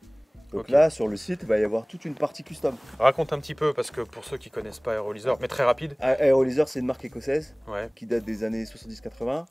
Donc là, sur le site, il va y avoir toute une partie custom. Raconte un petit peu, parce que pour ceux qui connaissent pas Aerolyseur, mais très rapide. Aero Laser, c'est une marque écossaise. Qui date des années 70-80,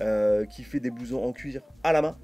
euh, qui fait des blousons en cuir à la main,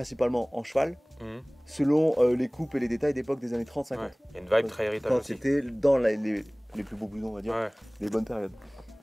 principalement en cheval, mhm, selon euh, les coupes et les détails d'époque des années 30-50. ouais. Il y a une vibe très héritage Quand c'était dans la- les, les plus beaux blousons, on va dire, Ouais, les bonnes périodes.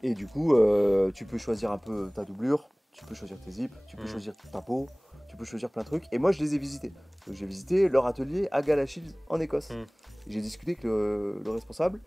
Et du coup, euh, tu peux choisir un peu ta doublure, tu peux choisir tes zips, tu peux Mhm. choisir ta peau, tu peux choisir plein de trucs. Et moi, je les ai visités. Donc, J'ai visité leur atelier à Galashiels en Écosse. Mhm. J'ai discuté avec le, le responsable.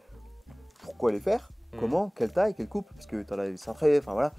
Pourquoi les faire. Comment Quelle taille Quelle coupe Parce que tu as les cintrés, enfin voilà.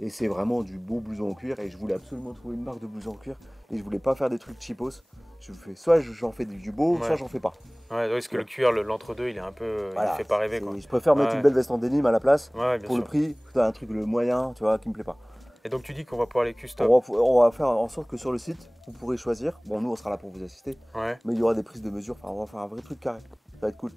Et c'est vraiment du beau blouson en cuir. Et je voulais absolument trouver une marque de blouson en cuir. Et je voulais pas faire des trucs cheapos. Je fais, soit j'en fais du beau, Ouais. soit j'en fais pas. ouais, parce que le cuir, le- l'entre-deux, il est un peu. Voilà. Il fait pas rêver, quoi. Je préfère mettre une belle veste en denim à la place. Pour le prix, t'as un truc le moyen, tu vois, qui me plaît pas. Et donc tu dis qu'on va pouvoir les custom. On va, on va faire en sorte que sur le site, vous pourrez choisir. Bon, nous, on sera là pour vous assister, Ouais, mais il y aura des prises de mesure. Enfin, on va faire un vrai truc carré. Ça va être cool.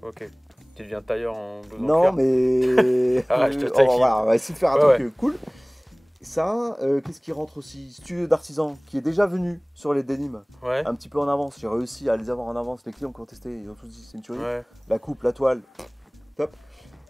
ok. Tu deviens tailleur en blouson non, mais Ah, je te on, va, taquine. on va essayer de faire un Ouais, truc euh, cool. Ça, euh, qu'est-ce qui rentre aussi? Studio d'artisan qui est déjà venu sur les denims Ouais, un petit peu en avance. J'ai réussi à les avoir en avance. Les clients qui ont testé, ils ont tous dit c'est une tuerie. ouais, La coupe, la toile, top.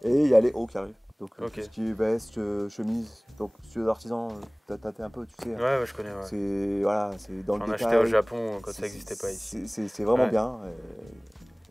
Et il y a les hauts qui arrivent. Donc euh, Ok. tout ce qui est veste, euh, chemise. Donc studio d'artisan, t'as tâté un peu, tu sais. hein. ouais, ouais, je connais. Ouais. C'est voilà, c'est dans le On détail. achetait au Japon quand ça n'existait pas ici. c'est- vraiment bien.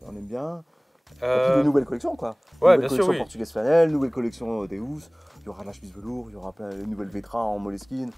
on aime bien. Et puis Euh, des nouvelles collections quoi. Ouais, nouvelle bien sûr, collection oui. portugaise flanelle, nouvelle collection euh, des housses. Il y aura de la chemise velours, il y aura plein de nouvelles Vetra en moleskine.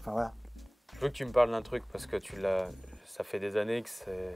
Enfin voilà. Je veux que tu me parles d'un truc parce que tu l'as. Ça fait des années que c'est.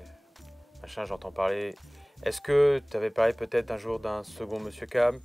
Machin, j'entends parler. Est-ce que tu avais parlé peut-être un jour d'un second Monsieur Cam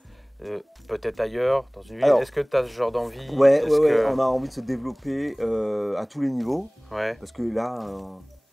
euh, peut-être ailleurs, dans une ville? Est-ce que tu as ce genre d'envie? Ouais, ouais, ouais, que- on a envie de se développer euh, à tous les niveaux. Ouais, Parce que là, euh,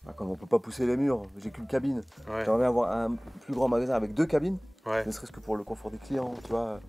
bah, comme on peut pas pousser les murs, j'ai qu'une cabine. ouais, J'aimerais bien avoir un plus grand magasin avec deux cabines, ouais. ne serait-ce que pour le confort des clients, tu vois.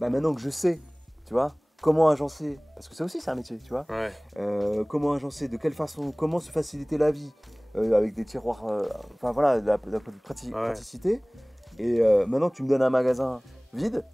Bah maintenant que je sais, tu vois, comment agencer, parce que ça aussi c'est un métier, tu vois. ouais. Euh, comment agencer, de quelle façon, comment se faciliter la vie euh, avec des tiroirs, euh, enfin voilà, d'un d'un point de prati- Ouais. praticité. Et maintenant que tu me donnes un magasin vide,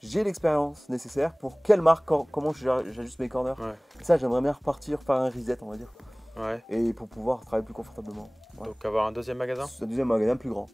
j'ai l'expérience nécessaire pour quelle marque, comment j'ajuste mes corners. Ouais. Ça, j'aimerais bien repartir, faire un reset, on va dire, ouais. et pour pouvoir travailler plus confortablement. Ouais. Donc avoir un deuxième magasin? Un deuxième magasin plus grand.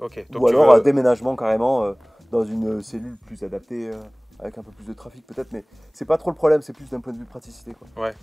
Ok. Donc Ou alors veux- un déménagement carrément euh, dans une cellule plus adaptée, euh, avec un peu plus de trafic peut-être, mais c'est pas trop le problème, c'est plus d'un point de vue praticité. Quoi. Ouais.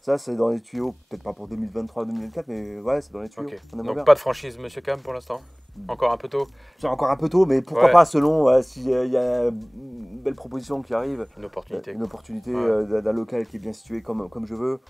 Ça, c'est dans les tuyaux, peut-être pas pour 2023-2024, mais ouais, c'est dans les tuyaux. On Donc bien. pas de franchise Monsieur Cam pour l'instant? Encore un peu tôt? C'est encore un peu tôt, mais pourquoi Ouais. pas selon euh, s'il y a une belle proposition qui arrive, Une opportunité. une opportunité Ouais. euh, d'un local qui est bien situé comme, comme je veux.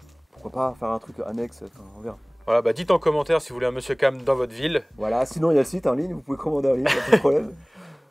Pourquoi pas faire un truc annexe, enfin, on verra. Voilà, bah dites en commentaire si vous voulez un Monsieur Cam dans votre ville. Voilà, sinon il y a le site en ligne, vous pouvez commander en ligne, pas de problème.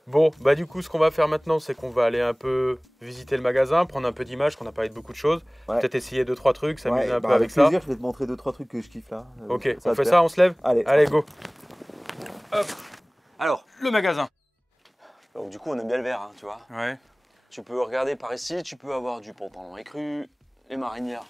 Bon, bah du coup, ce qu'on va faire maintenant, c'est qu'on va aller un peu visiter le magasin, prendre un peu d'images, qu'on a parlé de beaucoup de choses. Ouais. Peut-être essayer deux trois trucs, s'amuser Ouais, un bah, peu avec, ça. plaisir, je vais te montrer deux trois trucs que je kiffe là. Euh, Ok, on fait faire. ça, on se lève Allez, Allez, go Alors, Le magasin. donc du coup, on aime bien le vert, hein, tu vois. Ouais. Tu peux regarder par ici, tu peux avoir du pantalon écru, les marinières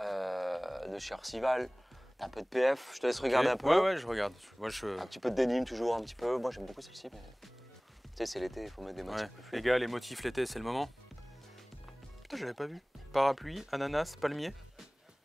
euh, de chez Arcival, t'as un peu de PF, je te laisse regarder un peu. Ouais, ouais, je regarde. Moi, je. Un petit peu de denim toujours, un petit peu. Moi j'aime beaucoup celle-ci, mais tu sais, c'est l'été, il faut mettre des motifs Ouais. Les gars, les motifs l'été, c'est le moment. Putain, j'avais pas vu. Parapluie, ananas, palmier.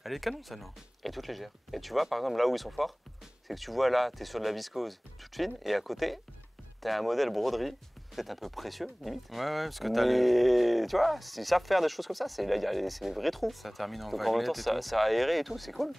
Elle est canon, celle-là. Et toute légère. Et tu vois, par exemple, là où ils sont forts, c'est que tu vois là, t'es sur de la viscose toute fine, et à côté, t'as un modèle broderie, peut-être un peu précieux, limite. Ouais, ouais, parce que t'as les... Mais tu vois, s'ils savent faire des choses comme ça, c'est les- les vrais trous. Ça termine en Donc en même temps, ça, ça a aéré et tout, c'est cool.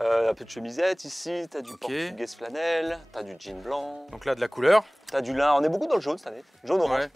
Euh, un peu de chemisette ici, t'as du Ok. portugaise flanelle, t'as du jean blanc, Donc là, de la couleur. t'as du lin. On est beaucoup dans le jaune cette année. Jaune orange. Ouais.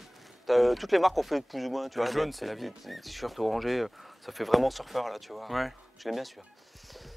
T'as, euh, toutes les marques ont fait plus ou moins, tu Le vois. jaune, c'est la vie. Des t-shirts orangés, euh, ça fait vraiment surfeur là, tu vois. Ouais. Je l'aime bien celui-là.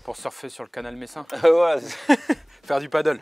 Pour surfer sur le canal Messin. c'est- Faire du paddle.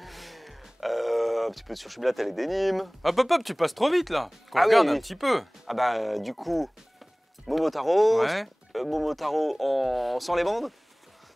Euh, un petit peu de surchumila, t'as les dénimes. Hop, hop, hop, tu passes trop vite là. Qu'on Ah regarde oui. un petit peu. Ah bah euh, du coup, Momotaro, Ouais. euh, Momotaro en sans les bandes.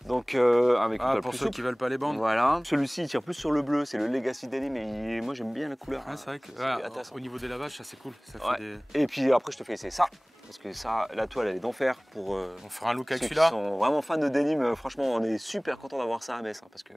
Donc euh, avec Ah, pour ceux souple. qui veulent pas les bandes. Voilà. Celui-ci il tire plus sur le bleu, c'est le Legacy Denim et il- moi j'aime bien la couleur. Ouais, c'est vrai que ouais, au niveau des lavages, ça c'est cool. Ça fait Ouais. des- Et puis après je te fais essayer ça. Parce que ça, la toile elle est d'enfer pour euh, On fera un look avec celui-là. sont vraiment fans de denim. Franchement on est super content d'avoir ça à Metz. hein, parce que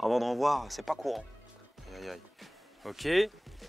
avant d'en voir, c'est pas courant. Aïe, aïe. Ok,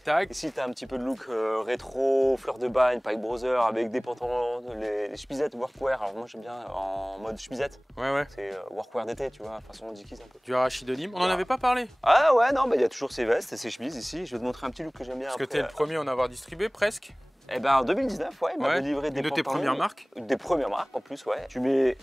tac. Ici tu as un petit peu de look euh, rétro, fleur de bagne, Pike Brother avec des pantalons, les, les chemisettes workwear. Alors moi j'aime bien en mode chemisette. Ouais, ouais. C'est euh, workwear d'été, tu vois, façon Dickies un peu. Du arachidonim. On en Voilà. avait pas parlé. Ah ouais, non, bah il y a toujours ces vestes et ces chemises ici. Je vais te montrer un petit look que j'aime bien. Parce que après. t'es le premier à en avoir distribué presque. Eh ben en 2019, ouais, il m'avait Ouais. livré des Une de tes premières marques. Des premières marques en plus, ouais. Tu mets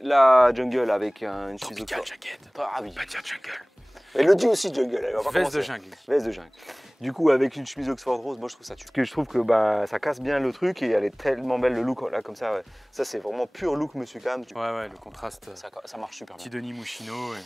la jungle avec un, une chemise Oxford. jacket. Ah oui. Pas dire jungle. Elle le dit aussi jungle. Veste de jungle. Veste de jungle. Du coup, avec une chemise Oxford rose, moi je trouve ça tue. Parce que je trouve que bah, ça casse bien le truc et elle est tellement belle le look là comme ça. ouais. Ça c'est vraiment pur look Monsieur Cam. Tu- Ouais, ouais, le contraste. Ça, ça marche super bien. Petit Denis Mouchino. et-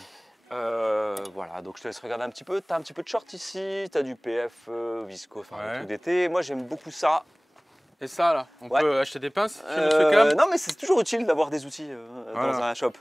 Euh, voilà, donc je te laisse regarder un petit peu. T'as un petit peu de short ici, t'as du PF euh, visco, enfin Ouais. un truc d'été. Moi j'aime beaucoup ça. Et ça là, on Ouais. peut acheter des pinces chez Euh, Monsieur Cam non mais c'est toujours utile d'avoir des outils euh, Voilà. dans un shop.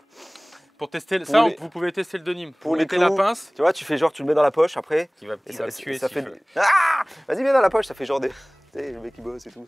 Pour tester. pour ça, les- vous pouvez tester le denim. pour Vous les mettez la pince. Tu vois, tu fais genre, tu le mets dans la poche après. Qui va, Et ça, va tuer ça fait. Ah Vas-y, mets dans la poche, ça fait genre des. Tu sais, le mec qui bosse et tout.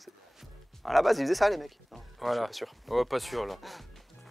À la base, ils faisaient ça, les mecs. Non, Voilà. pas sûr. Oh, pas sûr là.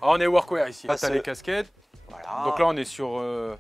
Ah, on est workwear ici. Là, Ah, t'as les casquettes. Voilà. Donc là, on est sur euh,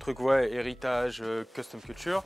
truc ouais, héritage, euh, custom culture.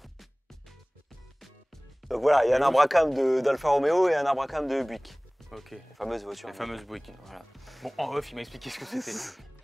Donc voilà, il y a un arbre à cam d'Alfa Romeo et un arbre à cam de Buick. Ok. Les fameuses voitures. Les fameuses Buick. Voilà. Bon, en off, il m'a expliqué ce que c'était.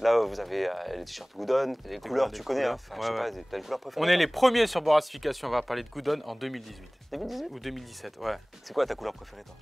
Là, vous avez euh, les t-shirts Goodon, les couleurs, tu connais. couleurs. hein. Enfin, Ouais, je sais ouais. pas, t'as une couleur préférée on est les premiers sur Boracification. On va parler de Goodon en 2018 2018 ou 2017. Ouais. C'est quoi ta couleur préférée, toi?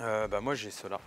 Euh, bah moi j'ai cela.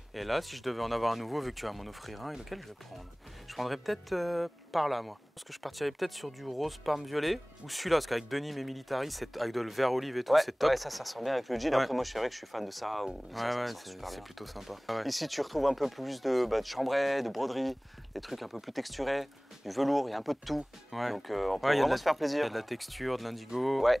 Et là, si je devais en avoir un nouveau, vu que tu vas m'en offrir un, et lequel je vais prendre? Je prendrais peut-être euh, par là, moi. Parce que je partirais peut-être sur du rose parme violet, ou celui-là, parce qu'avec Denim et Military, c'est avec de le vert olive et tout, Ouais, c'est top. ouais, ça, ça ressort bien avec le jean. Ouais. Après, moi, je vrai que je suis fan de ça. Ou Ouais, ça ouais, c'est plutôt sympa. Ah ouais. Ici, tu retrouves un peu plus de, bah, de chambray, de broderie, des trucs un peu plus texturés, du velours, il y a un peu de tout. Ouais. Donc, euh, on peut vraiment la- se faire Il y plaisir. a de la texture, de l'indigo. Ouais,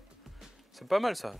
C'est pas mal ça.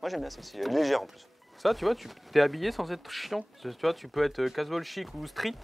moi, j'aime bien celle-ci. Légère en plus. Ça, tu vois, tu t'es habillé sans être chiant. Tu vois, tu peux être casual chic ou street.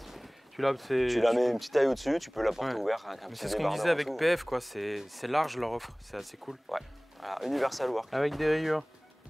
Tu l'as, c'est. Tu la mets une petite taille au-dessus, tu peux la porter Ouais. ouverte avec un Mais petit c'est ce qu'on disait avec. PF, quoi. C'est c'est large leur offre. C'est assez cool. Voilà, Universal Work. Avec des rayures.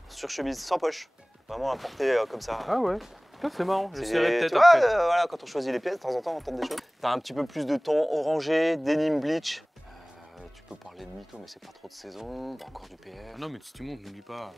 Sur chemise sans poche. Vraiment à porter euh, comme ça. Ah ouais. Ça, c'est marrant. J'essaierai peut-être après. euh, voilà, quand on choisit les pièces, de temps en temps, on tente des choses. T'as un petit peu plus de ton orangé, denim bleach. Euh, tu peux parler de mytho, mais c'est pas trop de saison. Encore du PF. Ah non, mais si tu montes, n'oublie pas.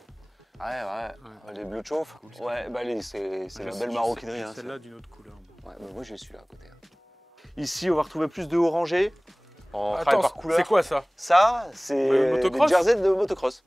Ouais, ouais. Les bleus de chauffe. Cool, ouais, bah les- c'est la belle maroquinerie. hein, Celle-là d'une autre couleur. ouais, moi j'ai celui-là à côté. hein. Ici, on va retrouver plus de orangé. En Attends, par couleur. c'est quoi ça? Ça, c'est Ouais, des jerseys de motocross.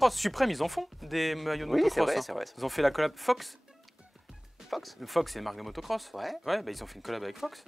Oh, Supreme, ils en font des maillots de Oui, motocross. vrai, hein. c'est vrai. Ils ont fait la collab Fox. Fox Le Fox, c'est une marque de motocross. Ouais. Ouais, bah ils ont fait une collab avec Fox.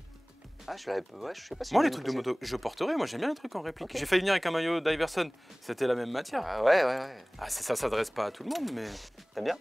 Ah, je l'avais. Ouais, je sais pas si. Moi, les trucs de moto, je porterai. Moi, j'aime bien les trucs en réplique. J'ai failli venir avec un maillot d'Iverson. C'était la même matière. Ah, ouais, ouais, ouais. Ah, ça s'adresse pas à tout le monde, mais. T'aimes bien?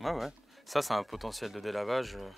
Ouais, ouais. Ça, c'est un potentiel de délavage. euh.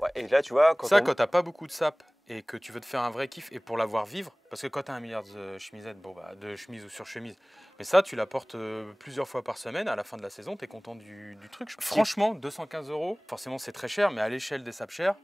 Ouais, et là, tu vois, quand ça, on- quand t'as pas beaucoup de sap et que tu veux te faire un vrai kiff et pour l'avoir vivre, parce que quand t'as un milliard de chemisettes, bon bah de chemise ou sur chemise, mais ça tu la portes euh, plusieurs fois par semaine, à la fin de la saison, t'es content du, du truc. Franchement, 215 euros, forcément c'est très cher, mais à l'échelle des sap chers,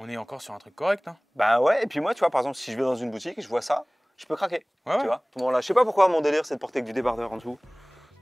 on est encore sur un truc correct. Hein. Bah ouais, et puis moi, tu vois, par exemple, si je vais dans une boutique et je vois ça, je peux craquer. Ouais, ouais. Tu vois, tout le monde là. Je sais pas pourquoi mon délire, c'est de porter avec du débardeur en dessous.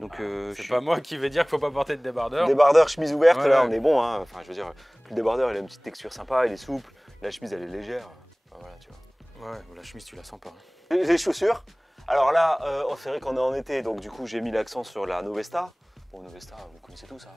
Donc, euh, Ah, C'est suis- pas moi qui vais dire qu'il faut pas porter de débardeur. Débardeur, chemise ouverte, Ouais, là, on est bon. Hein. Enfin, je veux dire, le débardeur, il a une petite texture sympa, il est souple. La chemise, elle est légère. Enfin, voilà, tu vois. Ouais, la chemise tu la sens pas. hein. Les, les chaussures. Alors là, euh, oh, c'est vrai qu'on est en été, donc du coup, j'ai mis l'accent sur la Novesta. Bon, Novesta, vous connaissez tout ça.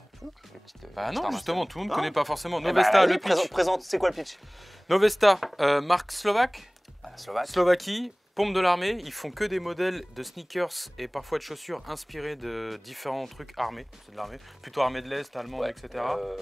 Les petites, euh, Bah non, justement, tout le monde Non connaît pas forcément. Eh bah, Novesta, vas-y, le pitch. présente, présente, c'est quoi le pitch? Novesta, euh, marque slovaque? Ah, Slovaque. Slovaquie, pompe de l'armée, ils font que des modèles de sneakers et parfois de chaussures inspirés de différents trucs armés. C'est de l'armée, plutôt armée de l'Est, allemande, Ouais, etc. euh,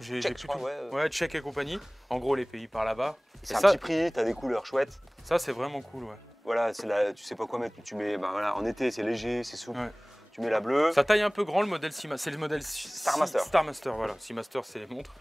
J'ai crois, tout. ouais. euh. Ouais, tchèque et compagnie. En gros, les pays par là-bas. C'est un ça- petit prix, t'as des couleurs chouettes. Ça, c'est vraiment cool, ouais. Voilà, c'est tu sais pas quoi mettre. Tu mets, bah voilà, en été, c'est léger, c'est souple. Ouais. Tu mets la bleue. Ça taille un peu grand le modèle Seamaster. C'est le modèle Star Master. Star Master, voilà. Seamaster, c'est les montres.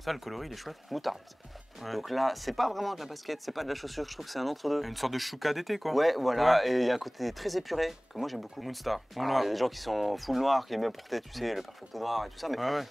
Ça, le coloris, il est chouette. Moutarde. Ouais. Donc là, c'est pas vraiment de la basket, c'est pas de la chaussure, je trouve que c'est un entre-deux. Une sorte de chouka d'été, quoi. Ouais, voilà, et il y a un côté très épuré que moi j'aime beaucoup. Moonstar. Voilà. Il y a des gens qui sont full noir, qui aiment bien porter, tu sais, le perfecto noir et tout ça, mais Ouais, ouais.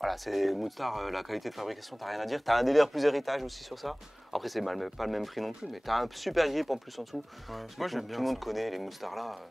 voilà, c'est Moonstar, euh, la qualité de fabrication, t'as rien à dire. T'as un délire plus héritage aussi sur ça. Après, c'est pas le même prix non plus, mais t'as un super grip en plus en dessous. Tout- Moi, j'aime Tout bien. le monde ça. connaît les Moonstar là. euh,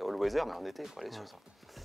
Les All Weather, mais en été, il faut aller sur Ouais. ça. Euh,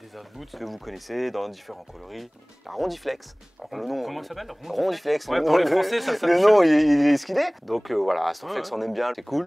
Des Air Boots. que vous connaissez dans différents coloris. La Rondiflex. Alors, le nom, Comment euh, ça s'appelle Rondiflex. Ouais, le pour nom- les Français, ça Le nom, il, il est ce qu'il est. Donc euh, voilà, Astorflex, Ouais, on aime bien, c'est cool.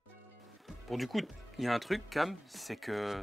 Bon, du coup, il y a un truc, Cam, c'est que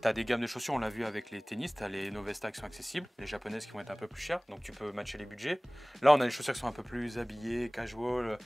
tu as des gammes de chaussures, on l'a vu avec les tennis, tu as les Novesta qui sont accessibles, les japonaises qui vont être un peu plus chères, donc tu peux matcher les budgets. Là, on a les chaussures qui sont un peu plus habillées, casual.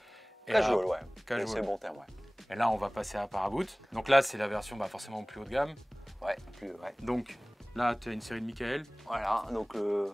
Casual, ouais. casual. C'est le bon terme, ouais. Et là, on va passer à Paraboot. Donc là, c'est la version bah, forcément plus haut de gamme. Ouais, plus, ouais. Donc là, tu as une série de Michael. Voilà, donc euh,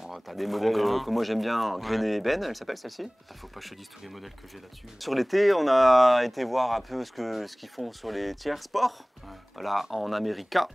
bon, t'as des modèles grain. euh, que moi j'aime bien, Grain et Eben, elle s'appelle celle-ci. Faut pas que je te dise tous les modèles que j'ai là-dessus. Sur l'été, on a été voir un peu ce que ce qu'ils font sur les tiers sports. Ouais. Voilà, en America.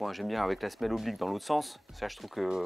Moi j'aime bien avec la semelle oblique dans l'autre sens. Ça, je trouve que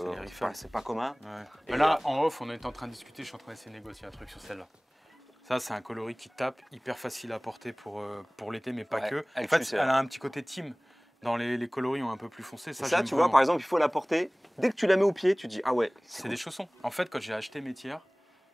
C'est pas, pas commun. Ouais. Et là, en off, on est en train de discuter, je suis en train d'essayer de négocier un truc sur celle-là. Ça, c'est un coloris qui tape, hyper facile à porter pour, euh, pour l'été, mais pas Ouais, que. En fait, elle a un petit côté team. Dans les, les coloris ont un peu plus foncé. Ça, tu vois, par exemple, il faut la porter. Dès que tu la mets au pied, tu dis ah ouais, C'est cool. des chaussons. En fait, quand j'ai acheté mes tiers,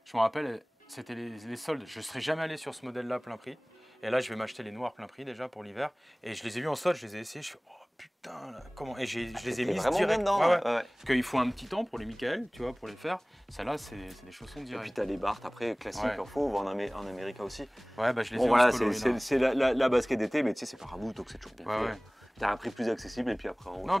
je me rappelle, c'était les, les soldes. Je ne serais jamais allé sur ce modèle-là plein prix. Et là, je vais m'acheter les noirs plein prix déjà pour l'hiver. Et je les ai vus en solde, je les ai essayés. Je fais, oh putain, là, comment Et j'ai- je les ai mis direct. dedans. Ouais, ouais. ouais, ouais. Parce qu'il faut un petit temps pour les Michael, tu vois, pour les faire. Celle-là, c'est des chaussons Et puis directs. t'as les Barthes après, il en faut, en, Amé- en Amérique aussi. Ouais, bah je les Bon ai en voilà, ce c'est- la, la- la basket d'été, mais tu sais, c'est par bout, donc c'est toujours bien Ouais, fait. ouais. T'as un prix plus accessible et puis après en haut, Non,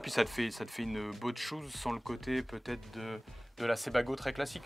puis ça te fait, ça te fait une boat shoes sans le côté peut-être de, de la Sebago très classique.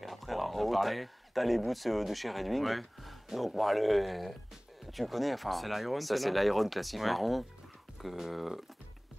Et après, On en haut, t'as- les boots euh, de chez Red Wing. Ouais. Donc, bon, le, tu connais, enfin, C'est l'Iron, ça c'est l'Iron classique marron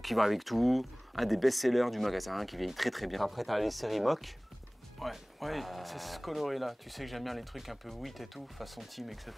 qui va avec tout. un des best-sellers du magasin qui vieillit très très bien. Après, t'as les séries mock. Ouais, ouais, Euh. c'est ce coloré-là. Tu sais que j'aime bien les trucs un peu wheat et tout, façon team, etc.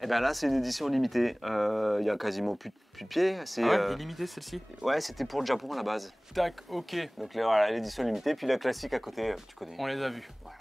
Et bien là, c'est une édition limitée. Euh, Il y a quasiment plus, de- plus de pieds. C'est, Ah ouais, euh, illimité celle-ci? Ouais, c'était pour le Japon à la base. Tac, ok, Donc là, voilà, l'édition limitée, puis la classique à côté, euh, tu connais. on les a vus. Voilà.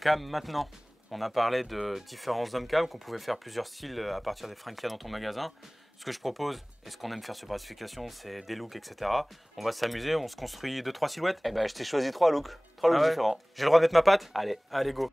Cam, maintenant, on a parlé de différents hommes cam, qu'on pouvait faire plusieurs styles à partir des fringues qu'il y a dans ton magasin. Ce que je propose, et ce qu'on aime faire sur Pacification, c'est des looks, etc. On va s'amuser, on se construit deux, trois silhouettes. Eh ben, je t'ai choisi trois looks. Trois looks Ah ouais différents. J'ai le droit de mettre ma patte? Allez. Allez, go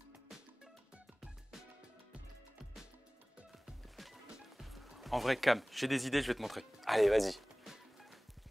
En vrai, Cam, j'ai des idées, je vais te montrer. Allez, vas-y.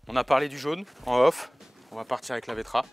On a parlé du jaune en off. On va partir avec la Vetra.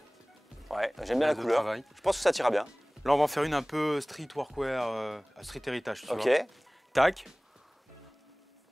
Ouais, j'aime bien la couleur. travail. Je pense que ça t'ira bien. Là, on va en faire une un peu street workwear, euh, street héritage. tu Ok. vois. Tac.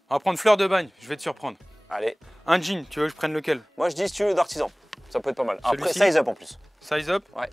On va prendre fleur de bagne, je vais te surprendre. Allez. Un jean, tu veux que je prenne lequel? Moi, je dis style d'artisan. Ça peut être pas mal. Après, size up en plus. Size up? Ouais.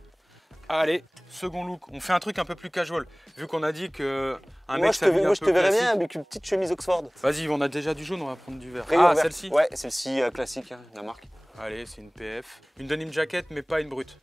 Allez, second look. On fait un truc un peu plus casual. Vu qu'on a dit que un moi, mec je te, moi, un je te verrais bien avec une petite chemise Oxford. Vas-y, on a déjà du jaune, on va prendre du vert. Ah, celle-ci Ouais, celle-ci euh, classique, hein, la marque. Allez, c'est une PF. Une denim jacket, mais pas une brute.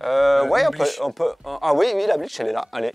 Euh, Euh, ouais, peut, on peut- Ah oui, oui, la bleach, elle est là. Allez.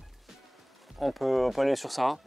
On peut, on peut aller sur ça.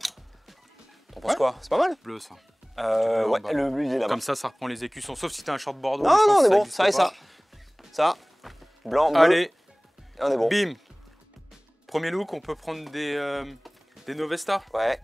T'en penses Ouais. quoi C'est pas mal Bleu, ça. euh, en Ouais, bas. le bleu, il est là-bas. Comme ça, ça reprend les écussons. Sauf si t'as un short bordeaux. Non, pense non, on est bon. Ça et ça. Ça. Blanc, bleu. Allez, et on est bon. bim. Premier look, on peut prendre des, euh, des Novesta. Ouais,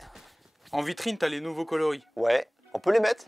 En vitrine, t'as les nouveaux coloris. ouais. On peut les mettre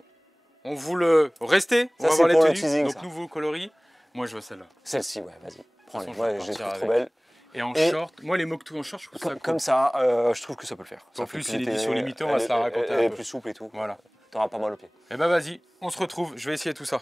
On vous le restez, on Ça, va c'est voir les le tenues. teasing, Donc ça. nouveaux coloris. Moi, je veux celle-là. Celle-ci, ouais, vas-y. Prends-les. Ouais, je les partir trouve trop avec. Et en Et- short, moi les Moktu en short, je trouve ça Comme, cool. comme ça, euh, je trouve que ça peut le faire. En plus, c'est d'été, l'édition limitée, on va se la est- raconter Elle, est plus souple et tout. Voilà. T'auras pas mal au pied. Et bah vas-y, on se retrouve, je vais essayer tout ça.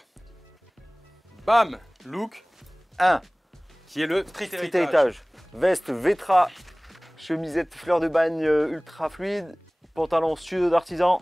Bam Look 1. qui est le street, Street héritage. Veste Vetra, chemisette fleur de bagne euh, ultra fluide, pantalon studio d'artisan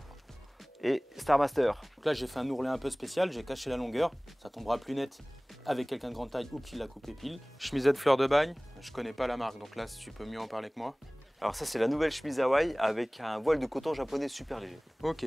et Star Master. Donc là j'ai fait un ourlet un peu spécial, j'ai caché la longueur, ça tombera plus net avec quelqu'un de grande taille ou qui l'a coupé pile. Chemisette fleur de bagne, je connais pas la marque donc là si tu peux mieux en parler que moi. Alors ça c'est la nouvelle chemise Hawaï avec un voile de coton japonais super léger. Ok.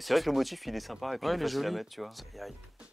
C'est vrai que le motif il est sympa et puis Ouais, il est facile à mettre tu vois.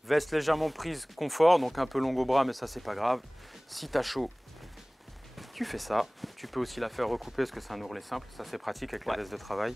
Veste légèrement prise, confort, donc un peu longue au bras, mais ça c'est pas grave. Si t'as chaud, tu fais ça. Tu peux aussi la faire recouper parce que c'est un ourlet simple, ça c'est pratique avec la veste de travail.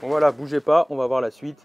Bon voilà, bougez pas, on va voir la suite.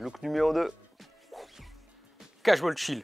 Look numéro 2. Casual chill,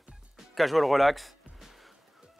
casual relax,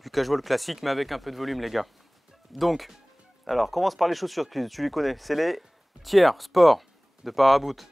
du casual classique mais avec un peu de volume les gars. Donc, Alors commence par les chaussures que tu les connais. C'est les tiers, sport, de paraboot,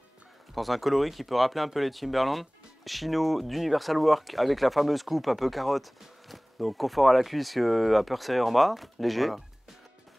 dans un coloris qui peut rappeler un peu les Timberland. Chino d'Universal Work avec la fameuse coupe un peu carotte. Donc confort à la cuisse, euh, à peur serré en bas, léger. Voilà.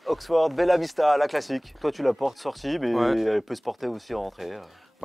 Oxford Bella Vista, la classique. Toi tu la portes sortie, mais Ouais. elle peut se porter aussi en rentrée.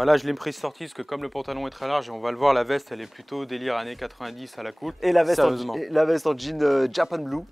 Voilà, je l'ai prise sortie parce que comme le pantalon est très large, et on va le voir, la veste elle est plutôt délire années 90 à la cool. Et la veste, en, et la veste en jean euh, Japan Blue.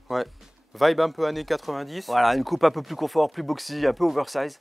Vibe un peu années 90. Voilà, une coupe un peu plus confort, plus boxy, un peu oversize.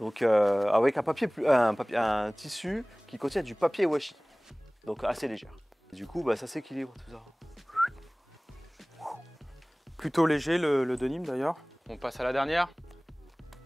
Donc euh, avec un papier, plus, un, papier, un tissu qui contient du papier washi. Donc assez légère. Du coup, bah, ça s'équilibre tout ça. Plutôt léger le, le denim d'ailleurs. On passe à la dernière.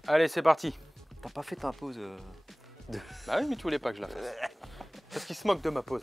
Allez, c'est parti. T'as pas fait ta pause euh, Bah oui, mais tu voulais pas que je la fasse. Parce qu'il se moque de ma pose.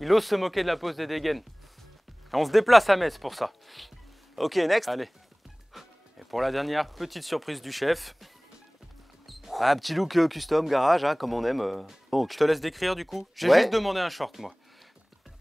Il ose se moquer de la pose des dégaines. Et on se déplace à Metz pour ça. Ok, next. Allez. Et pour la dernière, petite surprise du chef. Un petit look euh, custom, garage, hein, comme on aime. euh. Donc, Je te laisse décrire du coup. J'ai Ouais. juste demandé un short moi.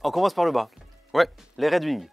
on commence par le bas. Ouais. Les Red Wing.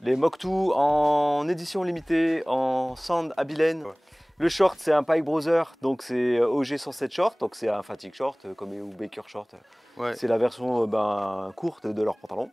Les Moktu en édition limitée, en sand abilène. Ouais. Le short, c'est un Pike Brother, donc c'est euh, OG 107 short, donc c'est un fatigue short, euh, comme ou Baker short. Ouais. C'est la version euh, ben, courte de leur pantalon.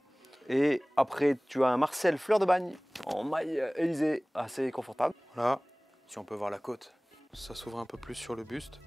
Et après, tu as un Marcel Fleur de Bagne en maille Élysée, assez confortable. Voilà. Si on peut voir la côte. Ça s'ouvre un peu plus sur le buste.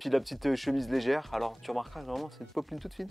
Puis la petite chemise légère. Alors, tu remarqueras, normalement, c'est une popeline toute fine.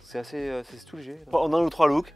C'est assez, c'est tout léger. On a nos trois looks.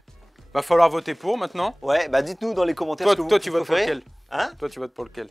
Va falloir voter pour maintenant. Ouais, bah dites-nous dans les commentaires Toi, ce que vous toi tu votes pour lequel Hein Toi tu votes pour lequel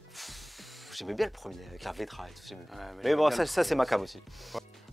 J'aimais bien le premier avec la Vetra et tout. Ouais, Mais bon, ça, c'est ma cam aussi.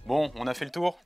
Bon, on a fait le tour.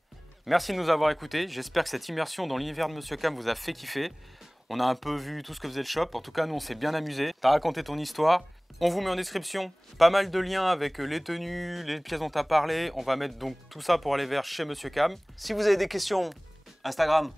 Merci de nous avoir écoutés. J'espère que cette immersion dans l'univers de Monsieur Cam vous a fait kiffer. On a un peu vu tout ce que faisait le shop. En tout cas, nous, on s'est bien amusé. T'as raconté ton histoire. On vous met en description pas mal de liens avec les tenues, les pièces dont tu as parlé. On va mettre donc tout ça pour aller vers chez Monsieur Cam. Si vous avez des questions, Instagram,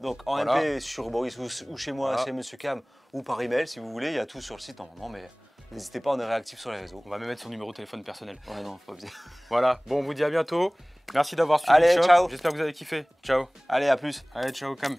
donc en Voilà. MP sur Boris ou, ou chez moi, Voilà. chez Monsieur Cam, ou par email si vous voulez, il y a tout sur le site normalement, mais n'hésitez pas, on est réactif sur les réseaux. On va même mettre son numéro de téléphone personnel. Ouais, non, faut pas abuser. Voilà, bon, on vous dit à bientôt. Merci d'avoir suivi Allez, le shop. ciao. J'espère que vous avez kiffé. Ciao. Allez, à plus. Allez, ciao, Cam.